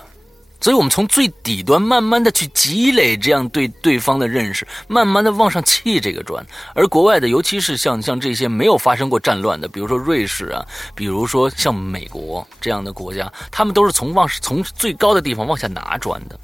所以，我们从最底端慢慢的去积累这样对对方的认识，慢慢的往上砌这个砖。而国外的，尤其是像像这些没有发生过战乱的，比如说瑞士啊，比如说像美国这样的国家，他们都是从往从最高的地方往下拿砖的。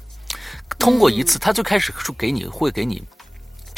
通过一次，他最开始是给你会给你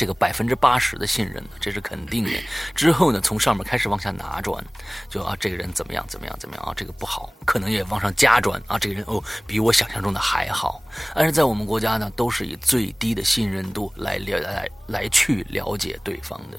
这个百分之八十的信任呢，这是肯定的。之后呢，从上面开始往下拿砖，就啊，这个人怎么样怎么样怎么样啊，这个不好，可能也往上加砖啊，这个人哦，比我想象中的还好。但是在我们国家呢，都是以最低的信任度来了来来去了解对方的。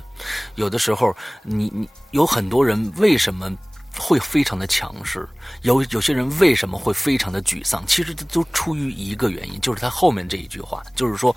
有的时候，你你有很多人为什么会非常的强势，有有些人为什么会非常的沮丧？其实这都出于一个原因，就是他后面这一句话，就是说，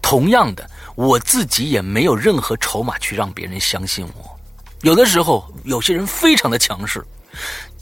同样的，我自己也没有任何筹码去让别人相信我。有的时候，有些人非常的强势，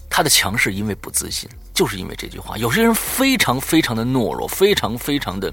他的强势因为不自信，就是因为这句话。有些人非常非常的懦弱，非常非常的，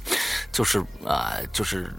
就是啊，就是。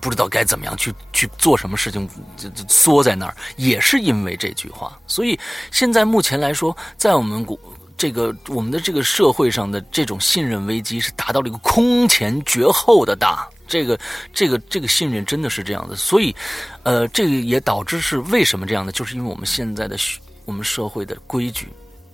不知道该怎么样去去做什么事情，就就缩在那儿，也是因为这句话。所以现在目前来说，在我们国这个我们的这个社会上的这种信任危机是达到了一个空前绝后的大。这个这个这个信任真的是这样的。所以，呃，这个也导致是为什么这样的，就是因为我们现在的我们社会的规矩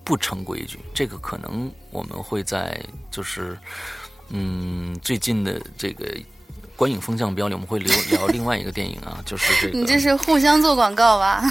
不成规矩。这个可能我们会在就是嗯最近的这个。观影风向标里，我们会聊 聊另外一个电影啊，就是这个。你这是互相做广告吧？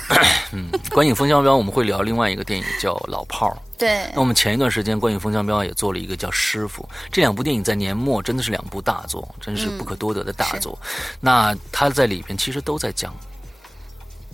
嗯，观影风向标我们会聊另外一个电影叫《老炮儿》。对。那我们前一段时间观影风向标也做了一个叫《师傅》，这两部电影在年末真的是两部大作，真是不可多得的大作。那他在里边其实都在讲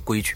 规矩，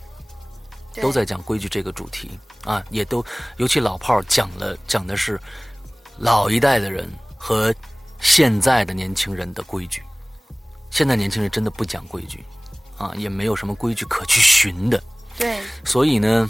都在讲规矩这个主题啊，也都尤其《老炮儿》讲了讲的是老一代的人和现在的年轻人的规矩。现在年轻人真的不讲规矩，啊，也没有什么规矩可去寻的。对，所以呢，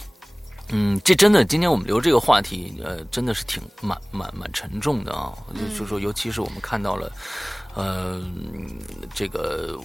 嗯，这真的，今天我们留这个话题，呃，真的是挺蛮蛮蛮沉重的啊。就说，尤其是我们看到了，呃，这个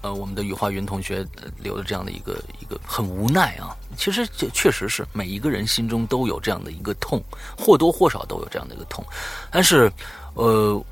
呃，我们的雨化云同学留的这样的一个一个很无奈啊。其实这确实是每一个人心中都有这样的一个痛，或多或少都有这样的一个痛。但是，呃，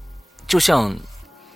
就像。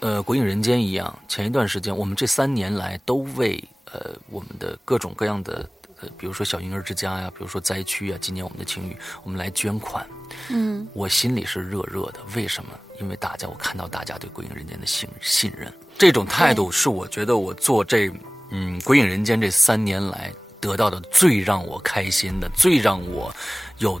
呃，鬼影人间一样，前一段时间，我们这三年来都为呃我们的各种各样的呃，比如说小婴儿之家呀，比如说灾区啊，今年我们的晴雨，我们来捐款。嗯，我心里是热热的。为什么？因为大家，我看到大家对鬼影人间的信信任，这种态度是我觉得我做这嗯鬼影人间这三年来得到的最让我开心的、最让我有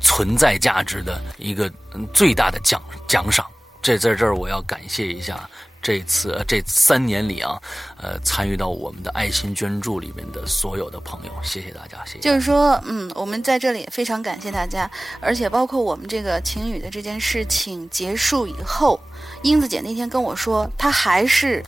存在价值的一个最大的奖奖赏。这在这儿我要感谢一下。这次这三年里啊，呃，参与到我们的爱心捐助里面的所有的朋友，谢谢大家，谢谢。就是说，嗯，我们在这里非常感谢大家，而且包括我们这个晴雨的这件事情结束以后，英子姐那天跟我说，她还是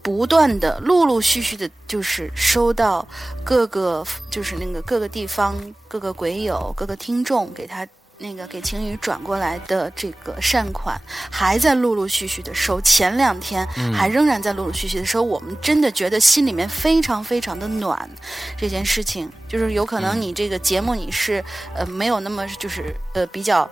不断的、陆陆续续的，就是收到各个，就是那个各个地方、各个鬼友、各个听众给她。那个给晴雨转过来的这个善款还在陆陆续续的收，前两天还仍然在陆陆续续的收，我们真的觉得心里面非常非常的暖。这件事情就是有可能你这个节目你是呃没有那么就是呃比较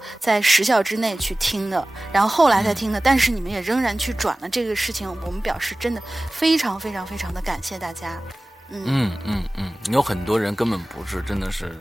在时效之内去听的，然后后来才听的，但是你们也仍然去转了这个事情，我们表示真的非常非常非常的感谢大家。嗯嗯嗯嗯，有很多人根本不是真的是。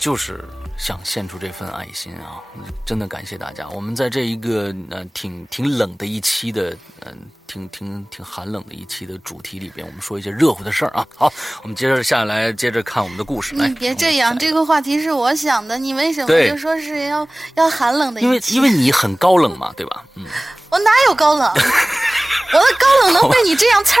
就是想献出这份爱心啊！真的感谢大家。我们在这一个呃挺挺冷的一期的，嗯，挺挺挺寒冷的一期的主题里边，我们说一些热乎的事儿啊。好，我们接着下来，接着看我们的故事。你别这样，这个话题是我想的，你为什么就说是要要寒冷的？因为因为你很高冷嘛，对吧？嗯，我哪有高冷？我的高冷能被你这样刺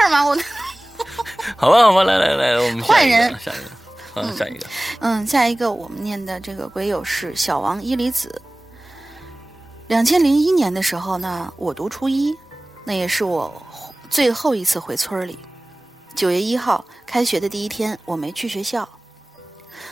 儿吗？我 好吧，好吧，来来来，我们换人，下一个。嗯，下一个。嗯，下一个我们念的这个鬼友是小王伊离子。两千零一年的时候呢，我读初一，那也是我最后一次回村里。九月一号开学的第一天，我没去学校。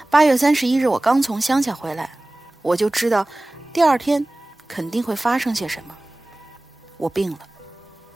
八月三十一日，我刚从乡下回来，我就知道第二天肯定会发生些什么。我病了，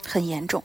很严重，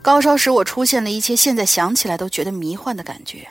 高烧使我出现了一些现在想起来都觉得迷幻的感觉。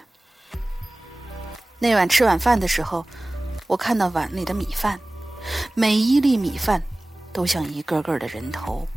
那晚吃晚饭的时候，我看到碗里的米饭，每一粒米饭都像一个个的人头，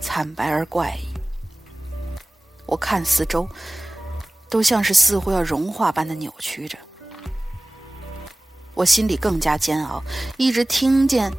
惨白而怪异。我看四周，都像是似乎要融化般的扭曲着。我心里更加煎熬，一直听见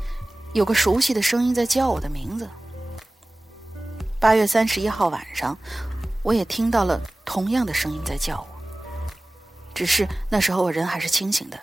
有个熟悉的声音在叫我的名字。八月三十一号晚上，我也听到了同样的声音在叫我。只是那时候我人还是清醒的。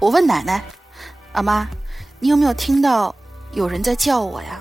我问奶奶：“阿妈，你有没有听到有人在叫我呀？”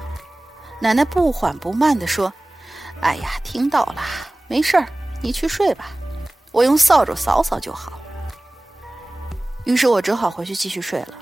奶奶不缓不慢地说：“哎呀，听到了，没事儿，你去睡吧，我用扫帚扫扫就好。”于是我只好回去继续睡了。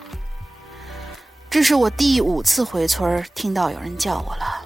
这是我第五次回村，听到有人叫我了。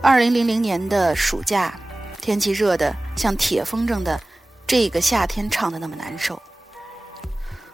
二零零零年的暑假，天气热的像铁风筝的，这个夏天唱的那么难受。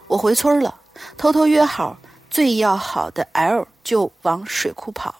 我回村了，偷偷约好最要好的 L 就往水库跑。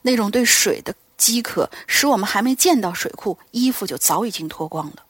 那种对水的饥渴，使我们还没见到水库，衣服就早已经脱光了。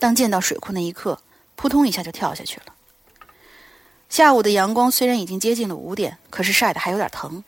当见到水库那一刻，扑通一下就跳下去了。下午的阳光虽然已经接近了五点，可是晒得还有点疼。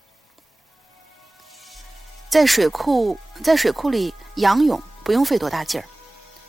在水库，在水库里仰泳不用费多大劲儿，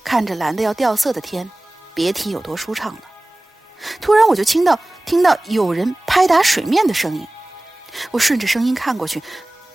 看着蓝的要掉色的天，别提有多舒畅了。突然，我就听到听到有人拍打水面的声音，我顺着声音看过去，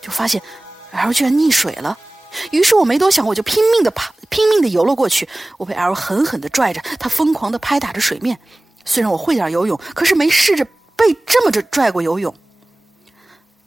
就发现 L 居然溺水了。于是我没多想，我就拼命的爬，拼命的游了过去。我被 L 狠狠的拽着，他疯狂的拍打着水面。虽然我会点游泳，可是没试着被这么着拽过游泳。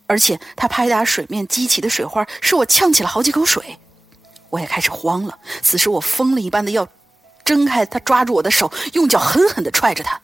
而且他拍打水面激起的水花，使我呛起了好几口水。我也开始慌了。此时我疯了一般的要挣开他抓住我的手，用脚狠狠的踹着他。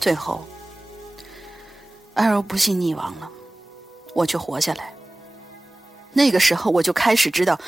最后，L 不幸溺亡了，我却活下来。那个时候我就开始知道，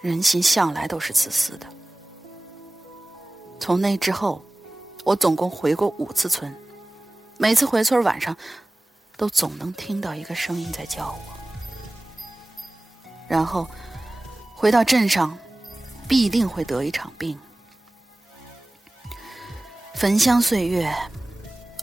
人心向来都是自私的。从那之后，我总共回过五次村，每次回村晚上。都总能听到一个声音在叫我，然后回到镇上，必定会得一场病。焚香岁月，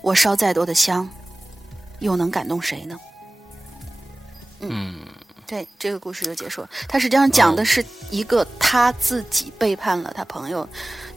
我烧再多的香，又能感动谁呢？嗯，对，这个故事就结束了。他实际上讲的是一个他自己背叛了他朋友，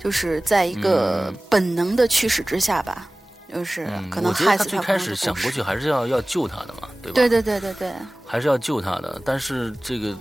就是在一个本能的驱使之下吧。就是可能最开始想过去还是要要救他的嘛，对吧？对对对对对，还是要救他的。但是这个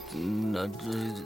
呃，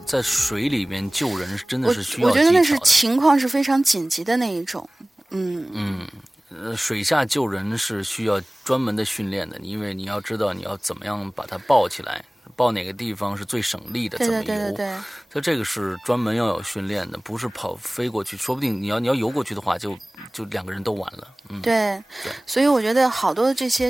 在水里面救人真的是需要。我觉得那是情况是非常紧急的那一种。嗯嗯，呃，水下救人是需要专门的训练的，因为你要知道你要怎么样把它抱起来。报哪个地方是最省力的？怎么游？对对对它这个是专门要有训练的，不是跑飞过去。说不定你要你要游过去的话，就就两个人都完了。嗯，对。所以我觉得好多这些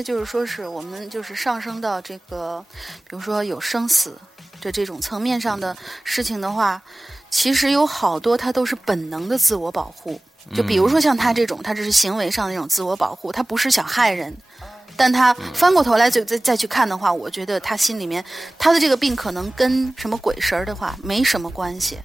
就是说是我们就是上升到这个，比如说有生死的这种层面上的事情的话，其实有好多它都是本能的自我保护。就比如说像他这种，他这是行为上的那种自我保护，他不是想害人。但他翻过头来再再再去看的话，我觉得他心里面他的这个病可能跟什么鬼神儿的话没什么关系，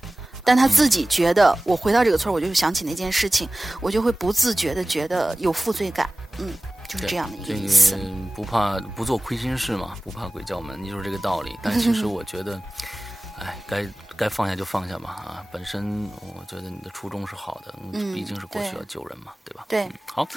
但他自己觉得我回到这个村儿，我就想起那件事情，我就会不自觉的觉得有负罪感，嗯，就是这样的一个意思。不怕不做亏心事嘛，不怕鬼叫门，就是这个道理。但其实我觉得，哎，该该放下就放下吧啊！本身我觉得你的初衷是好的，毕竟是过去要救人嘛，对吧？对，好，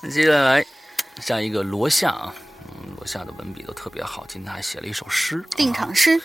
那接下来。下一个罗夏啊，嗯，罗夏的文笔都特别好。今天还写了一首诗，定场诗。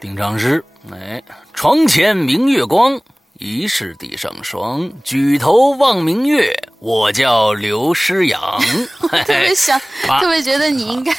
定场诗，哎，床前明月光，疑是地上霜。举头望明月，我叫刘诗阳。特别想，特别觉得你应该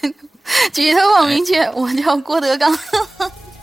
举头望明月，我叫郭德纲。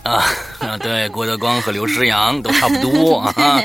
啊 啊，对，郭德纲和刘诗阳都差不多啊。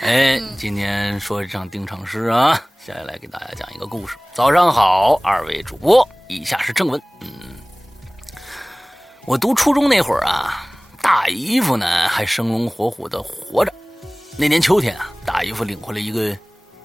哎，今天说一场定场诗啊。接下来给大家讲一个故事。早上好，二位主播，以下是正文。嗯，我读初中那会儿啊，大姨夫呢还生龙活虎的活着。那年秋天啊，大姨夫领回来一个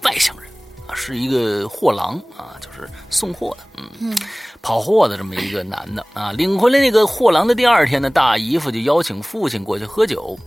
外乡人啊，是一个货郎啊，就是送货的，嗯，跑货的这么一个男的啊。领回来那个货郎的第二天呢，大姨夫就邀请父亲过去喝酒。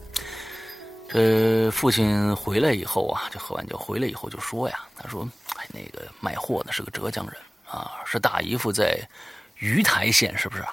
这父亲回来以后啊，就喝完酒回来以后就说呀，他说。哎那个卖货的是个浙江人啊，是大姨夫在鱼台县，是不是？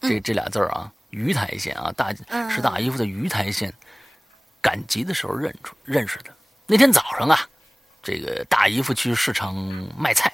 这这俩字儿啊，鱼台县啊，大是大姨夫在鱼台县赶集的时候认出认识的。那天早上啊，这个大姨夫去市场卖菜，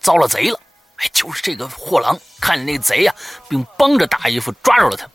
遭了贼了。哎，就是这个货郎看见那个贼呀，并帮着大姨夫抓住了他。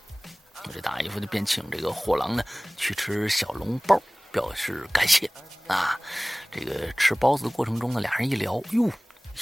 这大姨夫就便请这个货郎呢去吃小笼包，表示感谢啊。这个吃包子的过程中呢，俩人一聊，哟，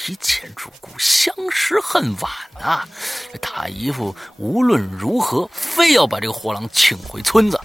一见如故，相识恨晚啊！这大姨夫无论如何，非要把这个货郎请回村子。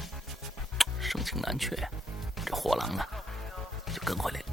盛情难却呀。这货郎呢，就跟回来了。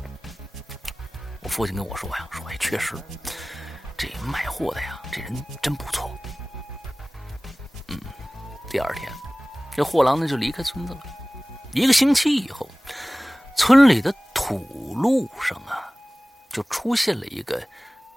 我父亲跟我说呀，说哎，确实，这卖货的呀，这人真不错。嗯，第二天，这货郎呢就离开村子了。一个星期以后，村里的土路上啊，就出现了一个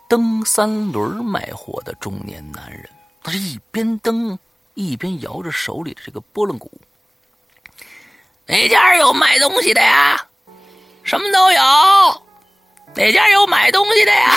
蹬三轮卖货的中年男人。他是一边蹬一边摇着手里的这个拨浪鼓。哪家有卖东西的呀？什么都有。哪家有买东西的呀？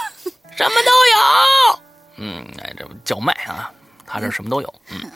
什么都有。嗯，哎，这叫卖啊，他这什么都有。嗯，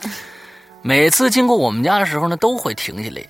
每次经过我们家的时候呢，都会停下来，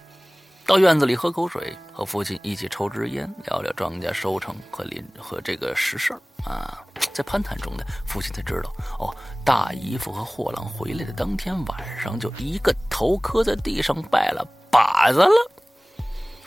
到院子里喝口水，和父亲一起抽支烟，聊聊庄稼收成和林和这个实事啊。在攀谈中呢，父亲才知道，哦，大姨夫和货郎回来的当天晚上，就一个头磕在地上拜了。把子了，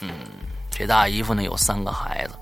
嗯，这大姨夫呢有三个孩子，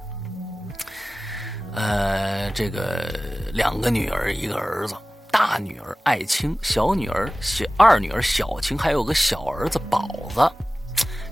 呃，这个两个女儿一个儿子，大女儿爱青，小女儿小二女儿小青，还有个小儿子宝子，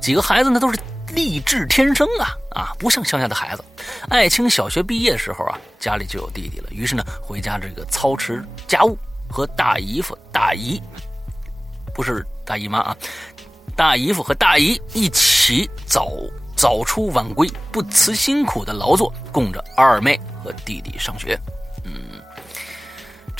几个孩子呢都是励志天生啊啊，不像乡下的孩子。爱青小学毕业的时候啊，家里就有弟弟了，于是呢回家这个操持家务，和大姨夫大姨，不是大姨妈啊。大姨夫和大姨一起早早出晚归，不辞辛苦的劳作，供着二妹和弟弟上学。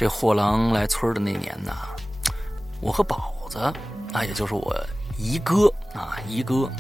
这货郎来村的那年呢，我和宝子啊，也就是我姨哥啊，姨哥，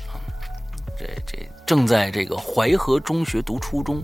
这这正在这个淮河中学读初中，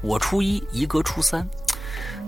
我初一，姨哥初三。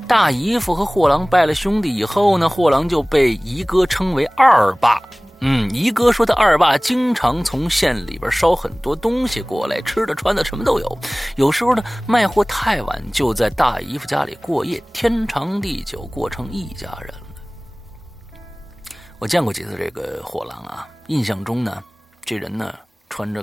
大姨夫和货郎拜了兄弟以后呢，货郎就被姨哥称为二爸。嗯，一哥说他二爸经常从县里边捎很多东西过来，吃的穿的什么都有。有时候呢，卖货太晚，就在大姨夫家里过夜，天长地久，过成一家人了。我见过几次这个货郎啊，印象中呢，这人呢穿着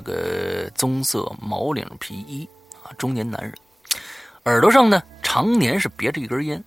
个棕色毛领皮衣啊，中年男人，耳朵上呢常年是别着一根烟，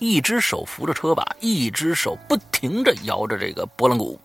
一只手扶着车把，一只手不停着摇着这个拨浪鼓。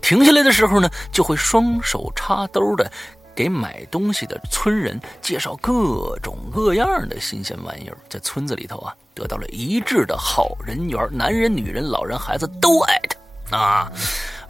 停下来的时候呢，就会双手插兜的，给买东西的村人介绍各种各样的新鲜玩意儿，在村子里头啊，得到了一致的好人缘，男人、女人、老人、孩子都爱他啊，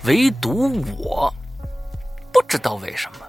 唯独我，不知道为什么，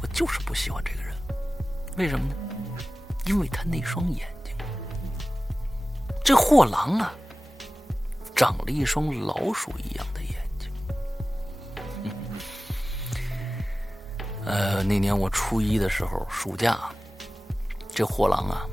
我就是不喜欢这个人，为什么呢？因为他那双眼睛，这货郎啊。长了一双老鼠一样的眼睛。呃，那年我初一的时候，暑假，这货郎啊，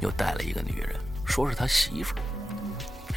又带了一个女人，说是他媳妇儿。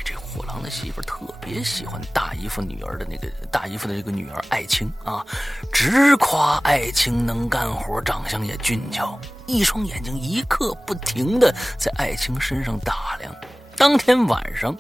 这货郎的媳妇儿特别喜欢大姨夫女儿的那个大姨夫的这个女儿爱青啊，直夸爱青能干活，长相也俊俏，一双眼睛一刻不停的在爱青身上打量。当天晚上。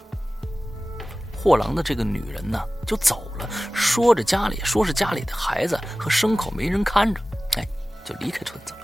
货郎的这个女人呢，就走了，说着家里说是家里的孩子和牲口没人看着，哎，就离开村子了。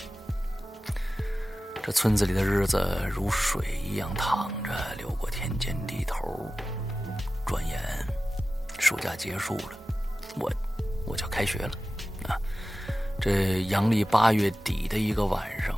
这村子里的日子如水一样淌着，流过田间地头。转眼，暑假结束了，我我就开学了。啊，这阳历八月底的一个晚上，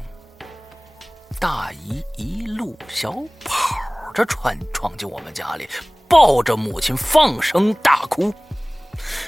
大姨一路小跑着闯闯进我们家里。抱着母亲放声大哭，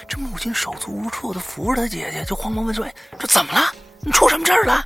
这母亲手足无措的扶着他姐姐，就慌忙问说：“这怎么了？你出什么事儿了？”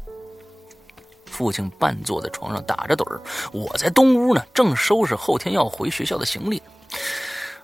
父亲半坐在床上打着盹儿，我在东屋呢，正收拾后天要回学校的行李。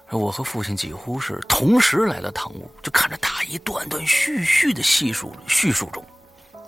我和父亲几乎是同时来到堂屋，就看着大姨断断续续的细述叙述中，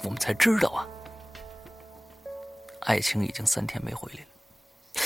我们才知道啊，爱情已经三天没回来了。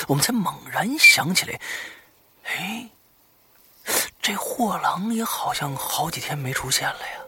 我们才猛然想起来。哎，这货郎也好像好几天没出现了呀。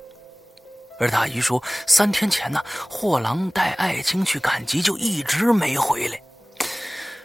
而大姨说，三天前呢，货郎带爱青去赶集，就一直没回来。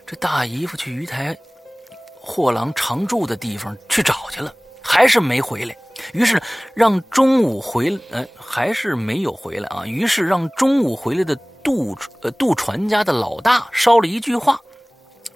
这大姨夫去鱼台，货郎常住的地方去找去了，还是没回来。于是让中午回，呃，还是没有回来啊。于是让中午回来的渡呃杜传家的老大捎了一句话。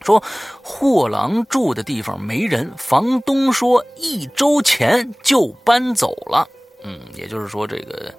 说货郎住的地方没人，房东说一周前就搬走了。嗯，也就是说，这个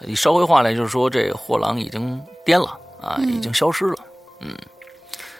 你捎回话来，就是说，这货郎已经颠了啊，已经消失了。嗯，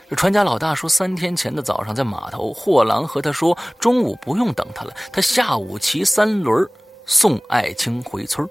这船家老大说，三天前的早上在码头，货郎和他说，中午不用等他了，他下午骑三轮送爱卿回村。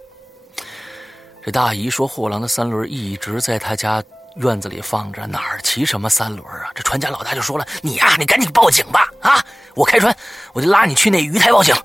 这大姨说，货郎的三轮一直在他家院子里放着，哪儿骑什么三轮啊？这船家老大就说了：“你呀，你赶紧报警吧！啊，我开船，我就拉你去那鱼台报警。”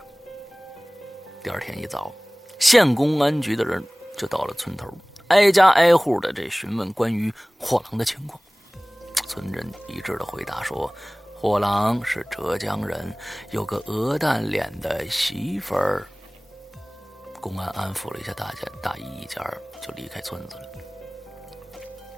第二天一早，县公安局的人就到了村头，挨家挨户的这询问关于货郎的情况。村人一致的回答说：“货郎是浙江人，有个鹅蛋脸的媳妇儿。”公安安抚了一下大家，大姨一家就离开村子了。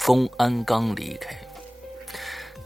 公安刚离开，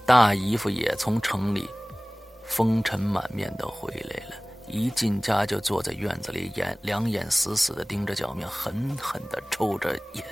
大姨夫也从城里风尘满面的回来了。一进家就坐在院子里，眼两眼死死的盯着脚面，狠狠的抽着烟。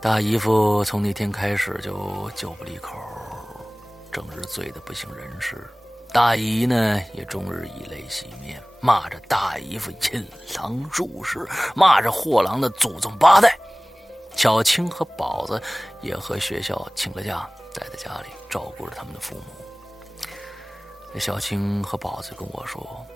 大姨夫从那天开始就酒不离口，整日醉得不省人事。大姨呢，也终日以泪洗面，骂着大姨夫引狼入室，骂着货郎的祖宗八代。小青和宝子也和学校请了假，待在家里照顾着他们的父母。小青和宝子跟我说：“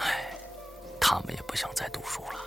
哎，他们也不想再读书了。”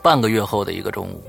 半个月后的一个中午，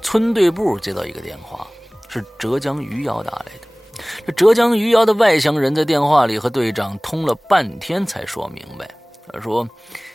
村队部接到一个电话，是浙江余姚打来的。这浙江余姚的外乡人在电话里和队长通了半天，才说明白。他说：“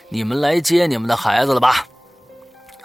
你们来接你们的孩子了吧？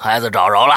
孩子找着了。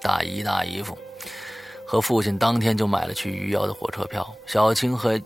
大姨、大姨夫和父亲当天就买了去余姚的火车票。小青和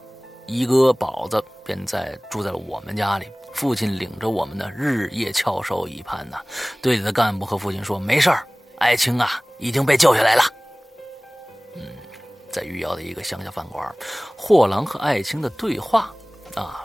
一哥宝子便在住在了我们家里。父亲领着我们呢，日夜翘首以盼呐。队里的干部和父亲说：没事儿，爱卿啊已经被救下来了。”在余姚的一个乡下饭馆，货郎和爱卿的对话啊，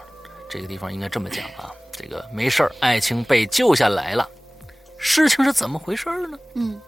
这个地方应该这么讲啊，这个没事爱卿被救下来了，事情是怎么回事呢？嗯，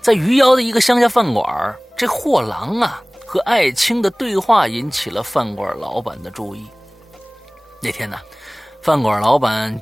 在余姚的一个乡下饭馆，这货郎啊和艾青的对话引起了饭馆老板的注意。那天呢，饭馆老板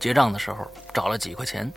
结账的时候找了几块钱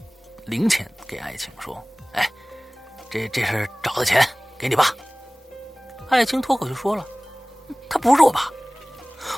零钱给艾青，说：“哎，这这是找的钱。”给你爸，艾青脱口就说了：“他不是我爸。”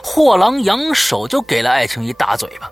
货郎扬手就给了艾青一大嘴巴。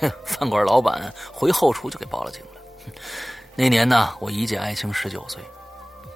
饭馆老板回后厨就给报了警了。那年呢，我姨姐爱卿十九岁。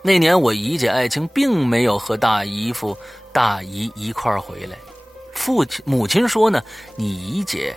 那年我姨姐爱卿并没有和大姨夫、大姨一块儿回来。父亲、母亲说呢：“你姨姐，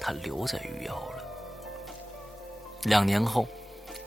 她留在余姚了。”两年后。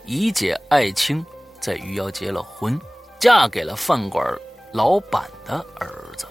姨姐爱卿在余姚结了婚，嫁给了饭馆老板的儿子。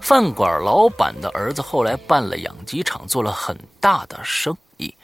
饭馆老板的儿子后来办了养鸡场，做了很大的生意。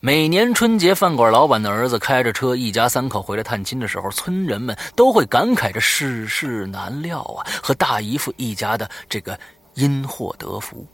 每年春节，饭馆老板的儿子开着车，一家三口回来探亲的时候，村人们都会感慨着世事难料啊，和大姨夫一家的这个因祸得福。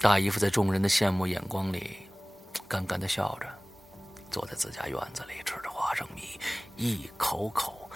大姨夫在众人的羡慕眼光里，干干的笑着。坐在自家院子里吃着花生米，一口口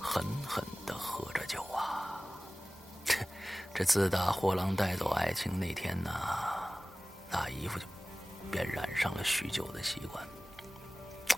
狠狠的喝着酒啊！这自打货郎带走爱情那天呢，大姨夫就便染上了酗酒的习惯，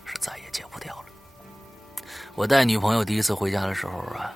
是再也戒不掉了。我带女朋友第一次回家的时候啊，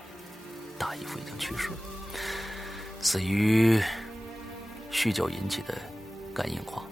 大姨夫已经去世了，死于酗酒引起的肝硬化。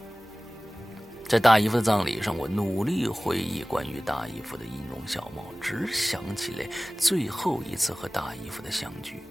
在大姨夫的葬礼上，我努力回忆关于大姨夫的音容笑貌，只想起来最后一次和大姨夫的相聚，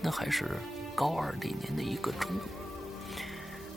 那还是高二那年的一个中午。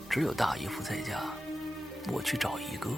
只有大姨夫在家，我去找一哥，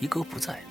一哥不在，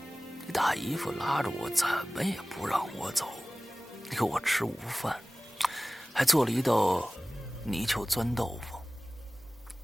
大姨夫拉着我，怎么也不让我走，给我吃午饭，还做了一道泥鳅钻豆腐。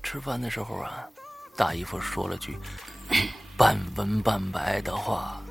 吃饭的时候啊，大姨夫说了句。半文半白的话，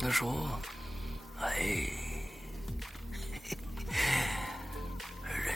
他说：“哎，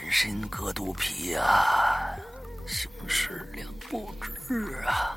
人心隔肚皮啊，形势两不知啊。”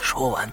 说完，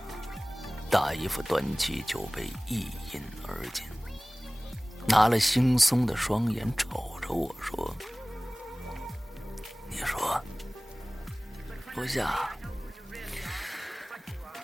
大姨夫端起酒杯一饮而尽，拿了惺忪的双眼瞅着我说：“你说，楼下？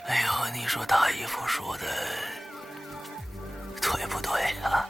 哎呦，你说大姨夫说的对不对啊？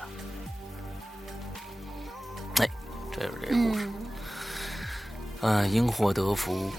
哎，这是这故事。嗯，因祸得福，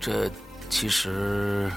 这其实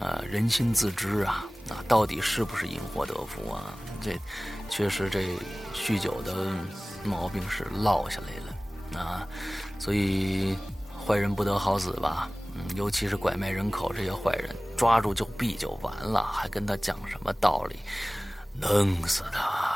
啊，人心自知啊。啊，到底是不是因祸得福啊？这确实，这酗酒的毛病是落下来了啊。所以，坏人不得好死吧？嗯，尤其是拐卖人口这些坏人，抓住就毙就完了，还跟他讲什么道理？弄死他！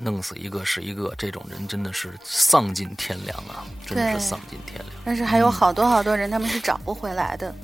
弄死一个是一个，这种人真的是丧尽天良啊！真的是丧尽天良。但是还有好多好多人，他们是找不回来的。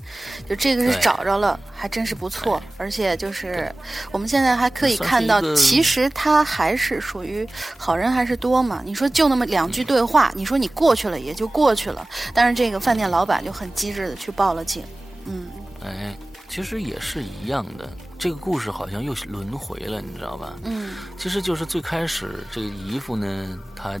就这个是找着了，还真是不错。而且就是我们现在还可以看到，其实他还是属于好人还是多嘛。你说就那么两句对话，你说你过去了也就过去了。但是这个饭店老板就很机智的去报了警。嗯，哎，其实也是一样的。这个故事好像又轮回了，你知道吧？嗯，其实就是最开始这个姨父呢，他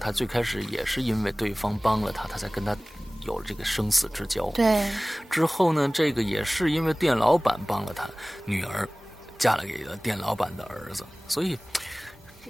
他最开始也是因为对方帮了他，他才跟他有了这个生死之交。对。之后呢，这个也是因为店老板帮了他，女儿嫁了给了店老板的儿子，所以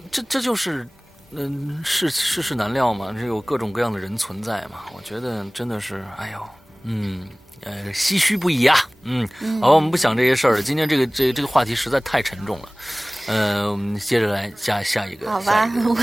这这就是嗯世世事难料嘛，这有各种各样的人存在嘛。我觉得真的是，哎呦，嗯。呃，唏嘘不已啊，嗯，好，我们不想这些事儿了。今天这个这这个话题实在太沉重了，呃，我们接着来下下一个。好吧，我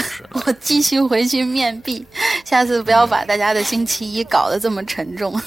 我继续回去面壁，下次不要把大家的星期一搞得这么沉重。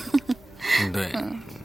嗯，对，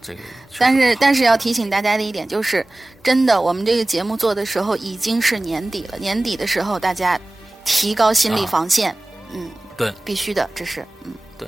这个。但是但是要提醒大家的一点就是，真的，我们这个节目做的时候已经是年底了，年底的时候大家提高心理防线，嗯，对，必须的，这是，嗯，对。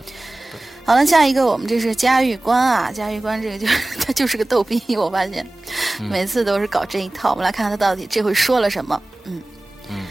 好了，下一个我们这是嘉峪关啊，嘉峪关这个就他就是个逗逼，我发现每次都是搞这一套。我们来看看他到底这回说了什么。嗯嗯，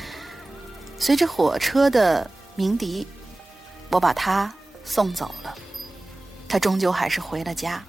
随着火车的鸣笛，我把他送走了，他终究还是回了家。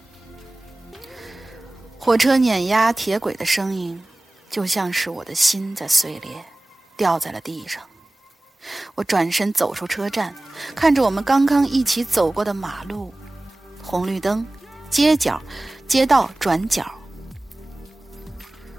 火车碾压铁轨的声音，就像是我的心在碎裂，掉在了地上。我转身走出车站，看着我们刚刚一起走过的马路、红绿灯、街角、街道转角，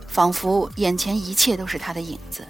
仿佛眼前一切都是他的影子。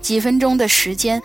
几分钟的时间，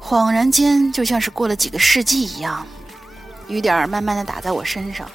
恍然间就像是过了几个世纪一样。雨点儿慢慢的打在我身上，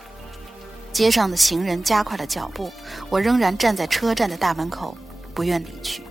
街上的行人加快了脚步，我仍然站在车站的大门口，不愿离去。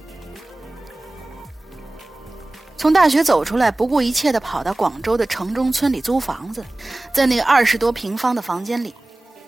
从大学走出来，不顾一切的跑到广州的城中村里租房子，在那个二十多平方的房间里，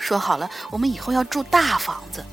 说好了我们以后要住大房子，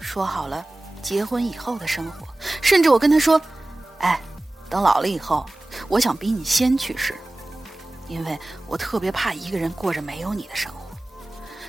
说好了结婚以后的生活，甚至我跟他说：“哎，等老了以后，我想比你先去世，因为我特别怕一个人过着没有你的生活。”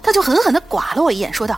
他就狠狠的剐了我一眼，说道：“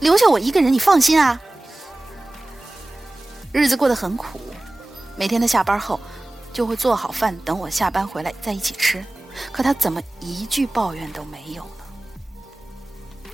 留下我一个人，你放心啊。”日子过得很苦，每天他下班后。就会做好饭等我下班回来在一起吃，可他怎么一句抱怨都没有呢？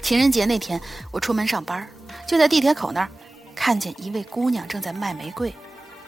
情人节那天我出门上班，就在地铁口那儿看见一位姑娘正在卖玫瑰，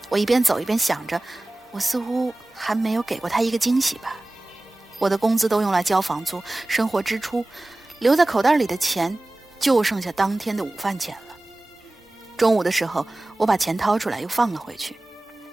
我一边走一边想着，我似乎还没有给过她一个惊喜吧。我的工资都用来交房租、生活支出，留在口袋里的钱就剩下当天的午饭钱了。中午的时候，我把钱掏出来又放了回去。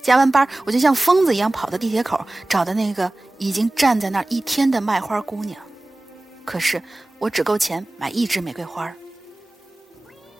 加完班，我就像疯子一样跑到地铁口，找到那个已经站在那儿一天的卖花姑娘。可是我只够钱买一支玫瑰花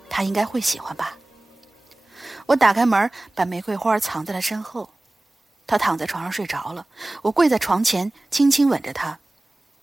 她应该会喜欢吧？我打开门，把玫瑰花藏在了身后。她躺在床上睡着了，我跪在床前，轻轻吻着她。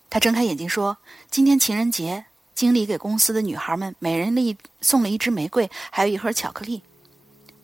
她睁开眼睛说：“今天情人节，经理给公司的女孩们每人一送了一支玫瑰，还有一盒巧克力。”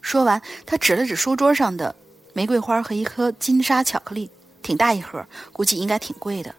说完，她指了指书桌上的。玫瑰花和一颗金沙巧克力，挺大一盒，估计应该挺贵的。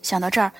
想到这儿，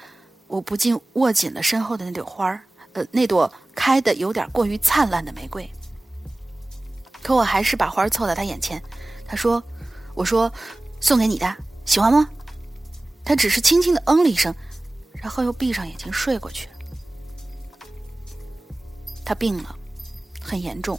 我不禁握紧了身后的那朵花儿呃，那朵开的有点过于灿烂的玫瑰。可我还是把花凑到他眼前。他说：“我说，送给你的，喜欢吗？”他只是轻轻的嗯了一声，然后又闭上眼睛睡过去。他病了，很严重，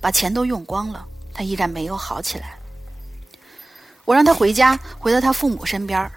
把钱都用光了。他依然没有好起来。我让他回家，回到他父母身边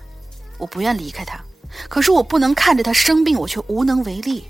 我不愿离开他，可是我不能看着他生病，我却无能为力。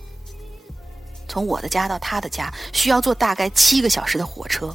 从我的家到他的家需要坐大概七个小时的火车，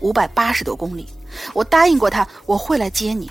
五百八十多公里。我答应过他，我会来接你，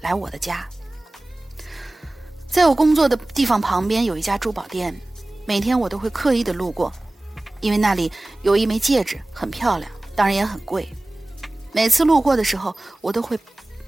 来我的家。在我工作的地方旁边有一家珠宝店，每天我都会刻意的路过，因为那里有一枚戒指，很漂亮，当然也很贵。每次路过的时候，我都会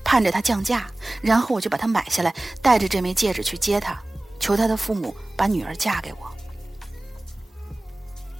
盼着他降价，然后我就把它买下来，带着这枚戒指去接他，求他的父母把女儿嫁给我。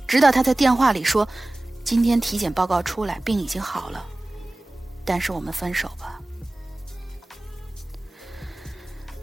直到他在电话里说：“今天体检报告出来，病已经好了，但是我们分手吧。”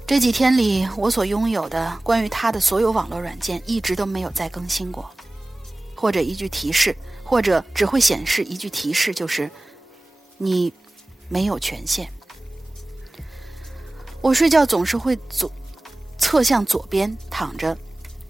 这几天里，我所拥有的关于他的所有网络软件一直都没有再更新过，或者一句提示，或者只会显示一句提示，就是“你没有权限”。我睡觉总是会左侧向左边躺着，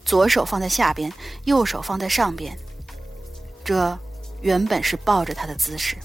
左手放在下边，右手放在上边，这原本是抱着他的姿势。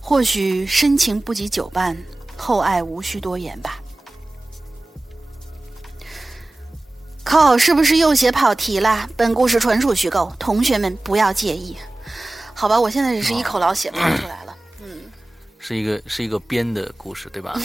或许深情不及久伴，厚爱无需多言吧。靠，是不是又写跑题了？本故事纯属虚构，同学们不要介意。好吧，我现在只是一口老血喷出来了。嗯，是一个是一个编的故事，对吧？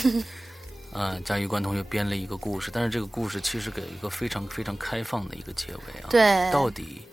嗯，嘉峪关同学编了一个故事，但是这个故事其实给一个非常非常开放的一个结尾啊。对，到底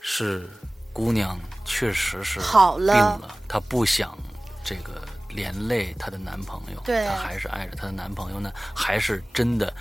是姑娘确实是好病了，她不想这个连累她的男朋友，对，她还是爱着她的男朋友呢，还是真的？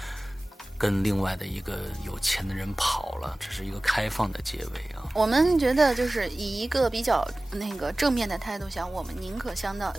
跟另外的一个有钱的人跑了，这是一个开放的结尾啊。我们觉得就是以一个比较那个正面的态度想，我们宁可相到，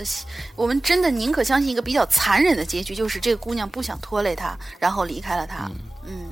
我们真的宁可相信一个比较残忍的结局，就是这个姑娘不想拖累他，然后离开了他。嗯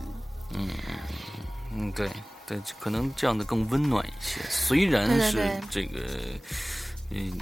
嗯嗯嗯，对对，可能这样的更温暖一些。虽然是这个嗯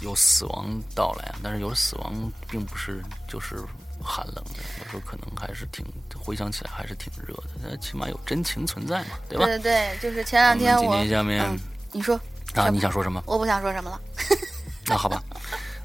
有死亡到来，但是有死亡并不是就是。寒冷的，有时候可能还是挺回想起来还是挺热的，那起码有真情存在嘛，对吧？对对对，就是前两天我今天下面你说啊，你想说什么？我不想说什么了。那好吧，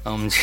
那我们接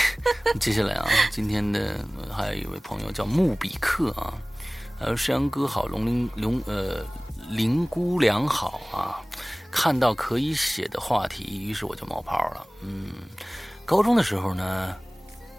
接下来啊，今天的还有一位朋友叫穆比克啊，呃，山羊哥好，龙鳞龙呃林姑娘好啊，看到可以写的话题，于是我就冒泡了。嗯，高中的时候呢。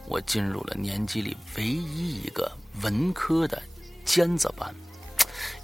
我进入了年级里唯一一个文科的尖子班，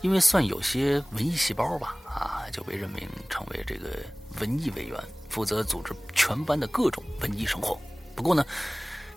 因为算有些文艺细胞吧，啊，就被任命成为这个文艺委员，负责组织全班的各种文艺生活。不过呢，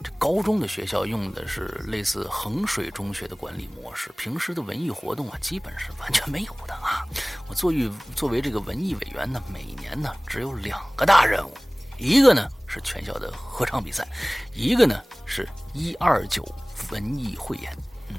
这高中的学校用的是类似衡水中学的管理模式，平时的文艺活动啊，基本是完全没有的啊。我作为作为这个文艺委员呢，每年呢只有两个大任务。一个呢是全校的合唱比赛，一个呢是一二九文艺汇演。嗯，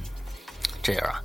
这样啊，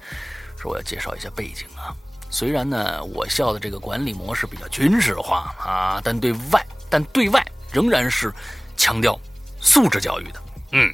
说我要介绍一下背景啊。虽然呢，我校的这个管理模式比较军事化啊，但对外但对外仍然是强调素质教育的。嗯，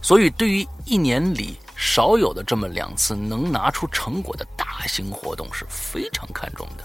所以对于一年里少有的这么两次能拿出成果的大型活动是非常看重的。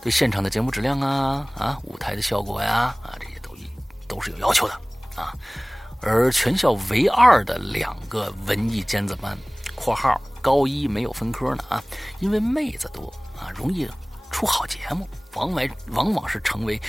对现场的节目质量啊啊，舞台的效果呀啊，这些都都是有要求的啊。而全校唯二的两个文艺尖子班（括号高一没有分科呢啊），因为妹子多啊，容易出好节目，往往往往是成为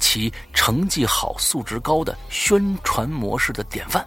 其成绩好、素质高的宣传模式的典范。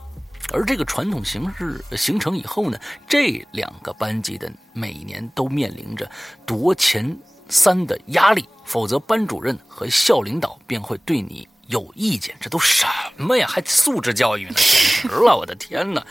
而这个传统形式形成以后呢，这两个班级的每年都面临着夺前。三的压力，否则班主任和校领导便会对你有意见。这都什么呀？还素质教育呢？简直了！我的天哪！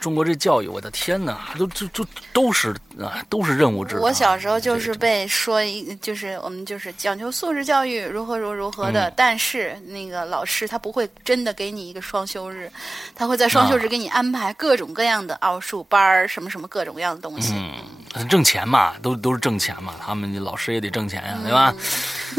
中国这教育，我的天哪！都就就都是啊，都是任务制。我小时候就是被说一，就是我们就是讲究素质教育，如何如如何的。但是那个老师他不会真的给你一个双休日，他会在双休日给你安排各种各样的奥数班儿，什么什么各种各样的东西。嗯挣钱嘛，都都是挣钱嘛，他们老师也得挣钱呀，对吧？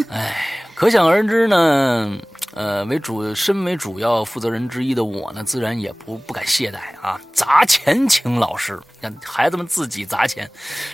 哎，可想而知呢。呃，为主身为主要负责人之一的我呢，自然也不不敢懈怠啊，砸钱请老师，让孩子们自己砸钱，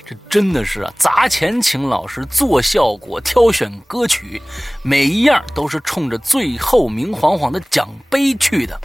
这真的是啊，砸钱请老师做效果，挑选歌曲，每一样都是冲着最后明晃晃的奖杯去的，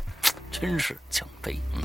真是奖杯，嗯。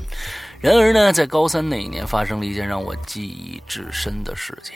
然而呢，在高三那一年，发生了一件让我记忆至深的事件。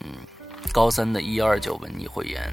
嗯，高三的一二九文艺汇演，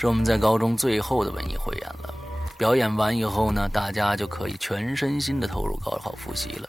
是我们在高中最后的文艺汇演了。表演完以后呢，大家就可以全身心的投入高考复习了，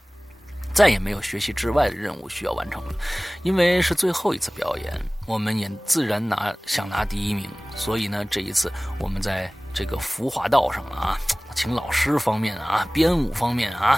再也没有学习之外的任务需要完成了。因为是最后一次表演，我们也自然拿想拿第一名，所以呢，这一次我们在这个服化道上啊，请老师方面啊，编舞方面啊。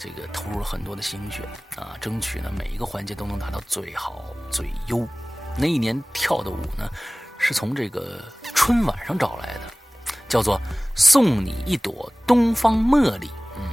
这个投入了很多的心血啊，争取呢每一个环节都能达到最好最优。那一年跳的舞呢，是从这个春晚上找来的，叫做《送你一朵东方茉莉》。嗯，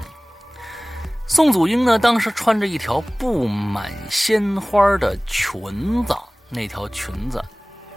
宋祖英呢当时穿着一条布满鲜花的裙子，那条裙子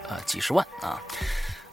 啊几十万啊。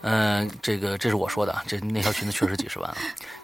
嗯，这个这是我说的啊，这那条裙子确实几十万啊，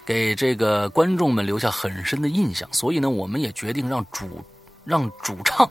给这个观众们留下很深的印象。所以呢，我们也决定让主让主唱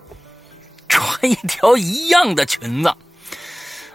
穿一条一样的裙子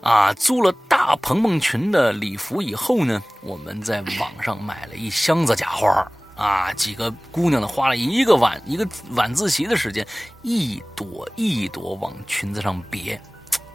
啊。租了大蓬蓬裙的礼服以后呢，我们在网上买了一箱子假花啊，几个姑娘呢花了一个晚一个晚自习的时间，一朵一朵往裙子上别，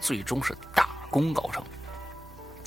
最终是大功告成。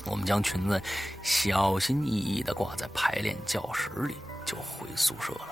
我们将裙子小心翼翼的挂在排练教室里，就回宿舍了。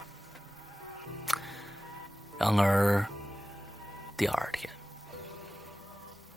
然而，第二天，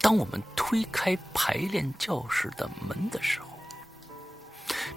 当我们推开排练教室的门的时候，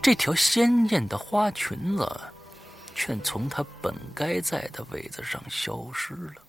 这条鲜艳的花裙子却从它本该在的位置上消失了。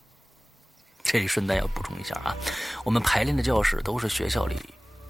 这里顺带要补充一下啊，我们排练的教室都是学校里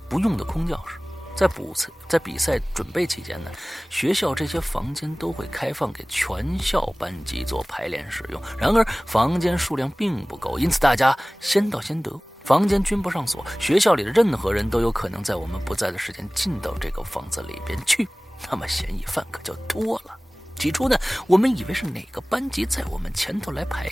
不用的空教室。在补、在比赛准备期间呢，学校这些房间都会开放给全校班级做排练使用。然而，房间数量并不够，因此大家先到先得，房间均不上锁。学校里的任何人都有可能在我们不在的时间进到这个房子里边去，那么嫌疑犯可就多了。起初呢，我们以为是哪个班级在我们前头来排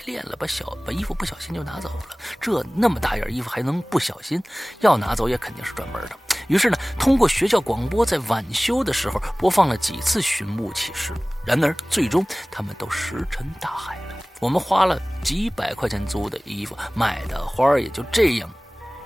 练了，把小把衣服不小心就拿走了。这那么大件衣服还能不小心？要拿走也肯定是专门的。于是呢，通过学校广播，在晚修的时候播放了几次寻物启事。然而，最终他们都石沉大海。我们花了几百块钱租的衣服，买的花儿也就这样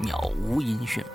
渺无音讯。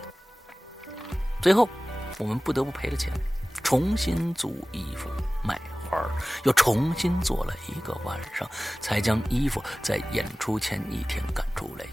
最后，我们不得不赔了钱，重新租衣服、买花儿，又重新做了一个晚上，才将衣服在演出前一天赶出来。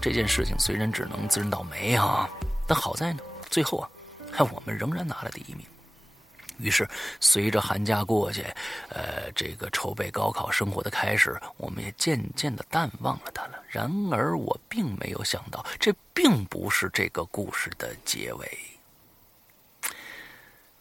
这件事情虽然只能自认倒霉啊。但好在呢，最后啊，还我们仍然拿了第一名。于是，随着寒假过去，呃，这个筹备高考生活的开始，我们也渐渐的淡忘了他了。然而，我并没有想到，这并不是这个故事的结尾。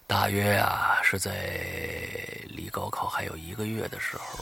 大约啊，是在离高考还有一个月的时候，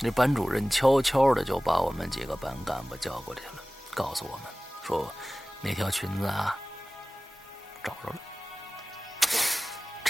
那班主任悄悄的就把我们几个班干部叫过去了，告诉我们说。那条裙子啊，找着了。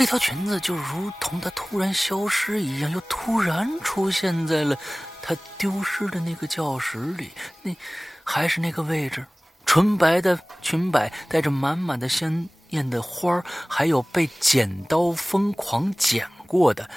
这条裙子就如同它突然消失一样，又突然出现在了它丢失的那个教室里。那还是那个位置，纯白的裙摆，带着满满的鲜艳的花儿，还有被剪刀疯狂剪过的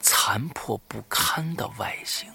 残破不堪的外形。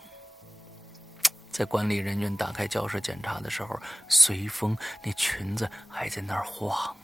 在管理人员打开教室检查的时候，随风那裙子还在那儿晃。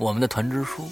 我们的团支书，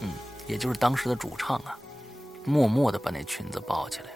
嗯，也就是当时的主唱啊，默默的把那裙子抱起来，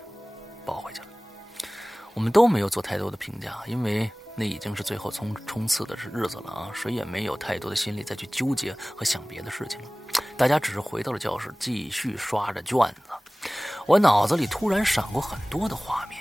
抱回去了。我们都没有做太多的评价，因为那已经是最后冲冲刺的日子了啊，谁也没有太多的心力再去纠结和想别的事情了。大家只是回到了教室，继续刷着卷子。我脑子里突然闪过很多的画面。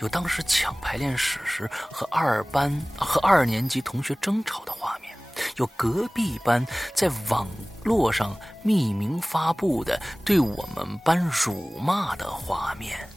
有当时抢排练室时和二班和二年级同学争吵的画面，有隔壁班在网络上匿名发布的对我们班辱骂的画面，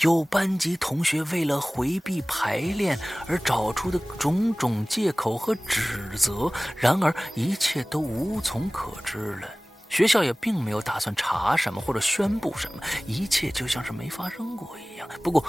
有班级同学为了回避排练而找出的种种借口和指责，然而一切都无从可知了。学校也并没有打算查什么或者宣布什么，一切就像是没发生过一样。不过。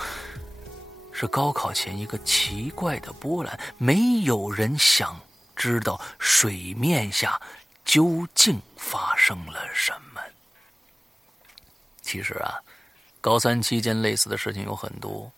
是高考前一个奇怪的波澜，没有人想知道水面下究竟发生了什么。其实啊，高三期间类似的事情有很多，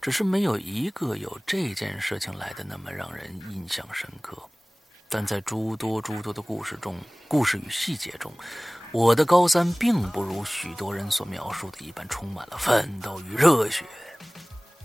只是没有一个有这件事情来的那么让人印象深刻。但在诸多诸多的故事中，故事与细节中，我的高三并不如许多人所描述的一般充满了奋斗与热血，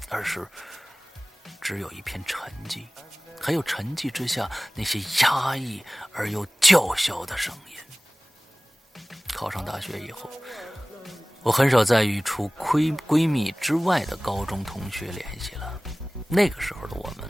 而是只有一片沉寂，还有沉寂之下那些压抑而又叫嚣的声音。考上大学以后。我很少再与除闺闺蜜之外的高中同学联系了。那个时候的我们，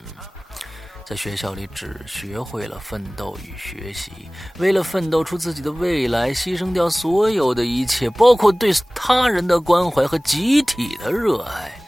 在学校里只学会了奋斗与学习，为了奋斗出自己的未来，牺牲掉所有的一切，包括对他人的关怀和集体的热爱。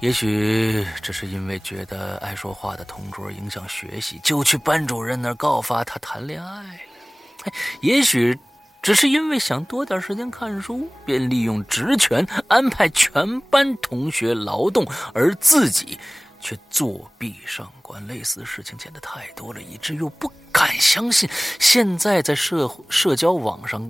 也许只是因为觉得爱说话的同桌影响学习，就去班主任那儿告发他谈恋爱。也许。只是因为想多点时间看书，便利用职权安排全班同学劳动，而自己却作弊上官。类似事情见得太多了，以至于不敢相信，现在在社社交网上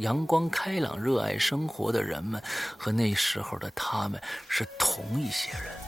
阳光开朗、热爱生活的人们，和那时候的他们是同一些人。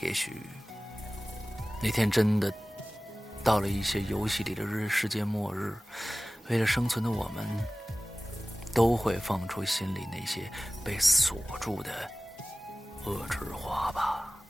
也许那天真的到了一些游戏里的日世界末日。为了生存的我们，都会放出心里那些被锁住的恶之花吧。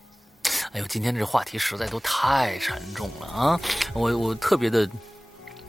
哎呦，今天这话题实在都太沉重了啊！我我特别的，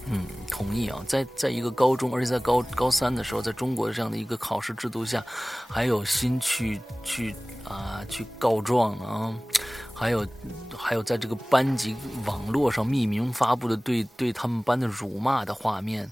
嗯，同意啊。在在一个高中，而且在高高三的时候，在中国这样的一个考试制度下，还有心去去啊去告状啊。还有，还有，在这个班级网络上匿名发布的对对他们班的辱骂的画面，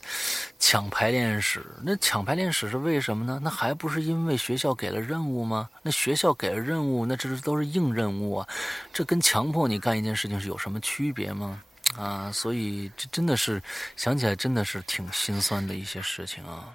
抢排练室。那抢排练室是为什么呢？那还不是因为学校给了任务吗？那学校给了任务，那这是都是硬任务啊，这跟强迫你干一件事情是有什么区别吗？啊，所以这真的是想起来真的是挺心酸的一些事情啊。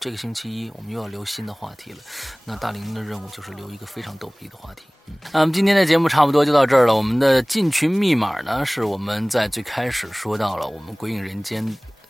这个星期一我们又要留新的话题了。那大林的任务就是留一个非常逗逼的话题。嗯，那么今天的节目差不多就到这儿了。我们的进群密码呢，是我们在最开始说到了，我们鬼影人间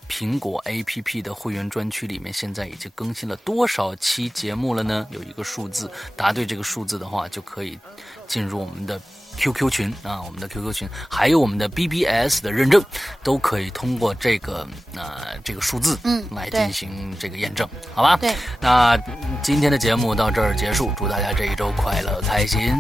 苹果 APP 的会员专区里面，现在已经更新了多少期节目了呢？有一个数字，答对这个数字的话，就可以进入我们的。QQ 群啊，我们的 QQ 群，还有我们的 BBS 的认证，都可以通过这个呃这个数字嗯来进行这个验证，好吧？对。那今天的节目到这儿结束，祝大家这一周快乐开心，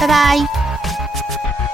拜拜。拜拜。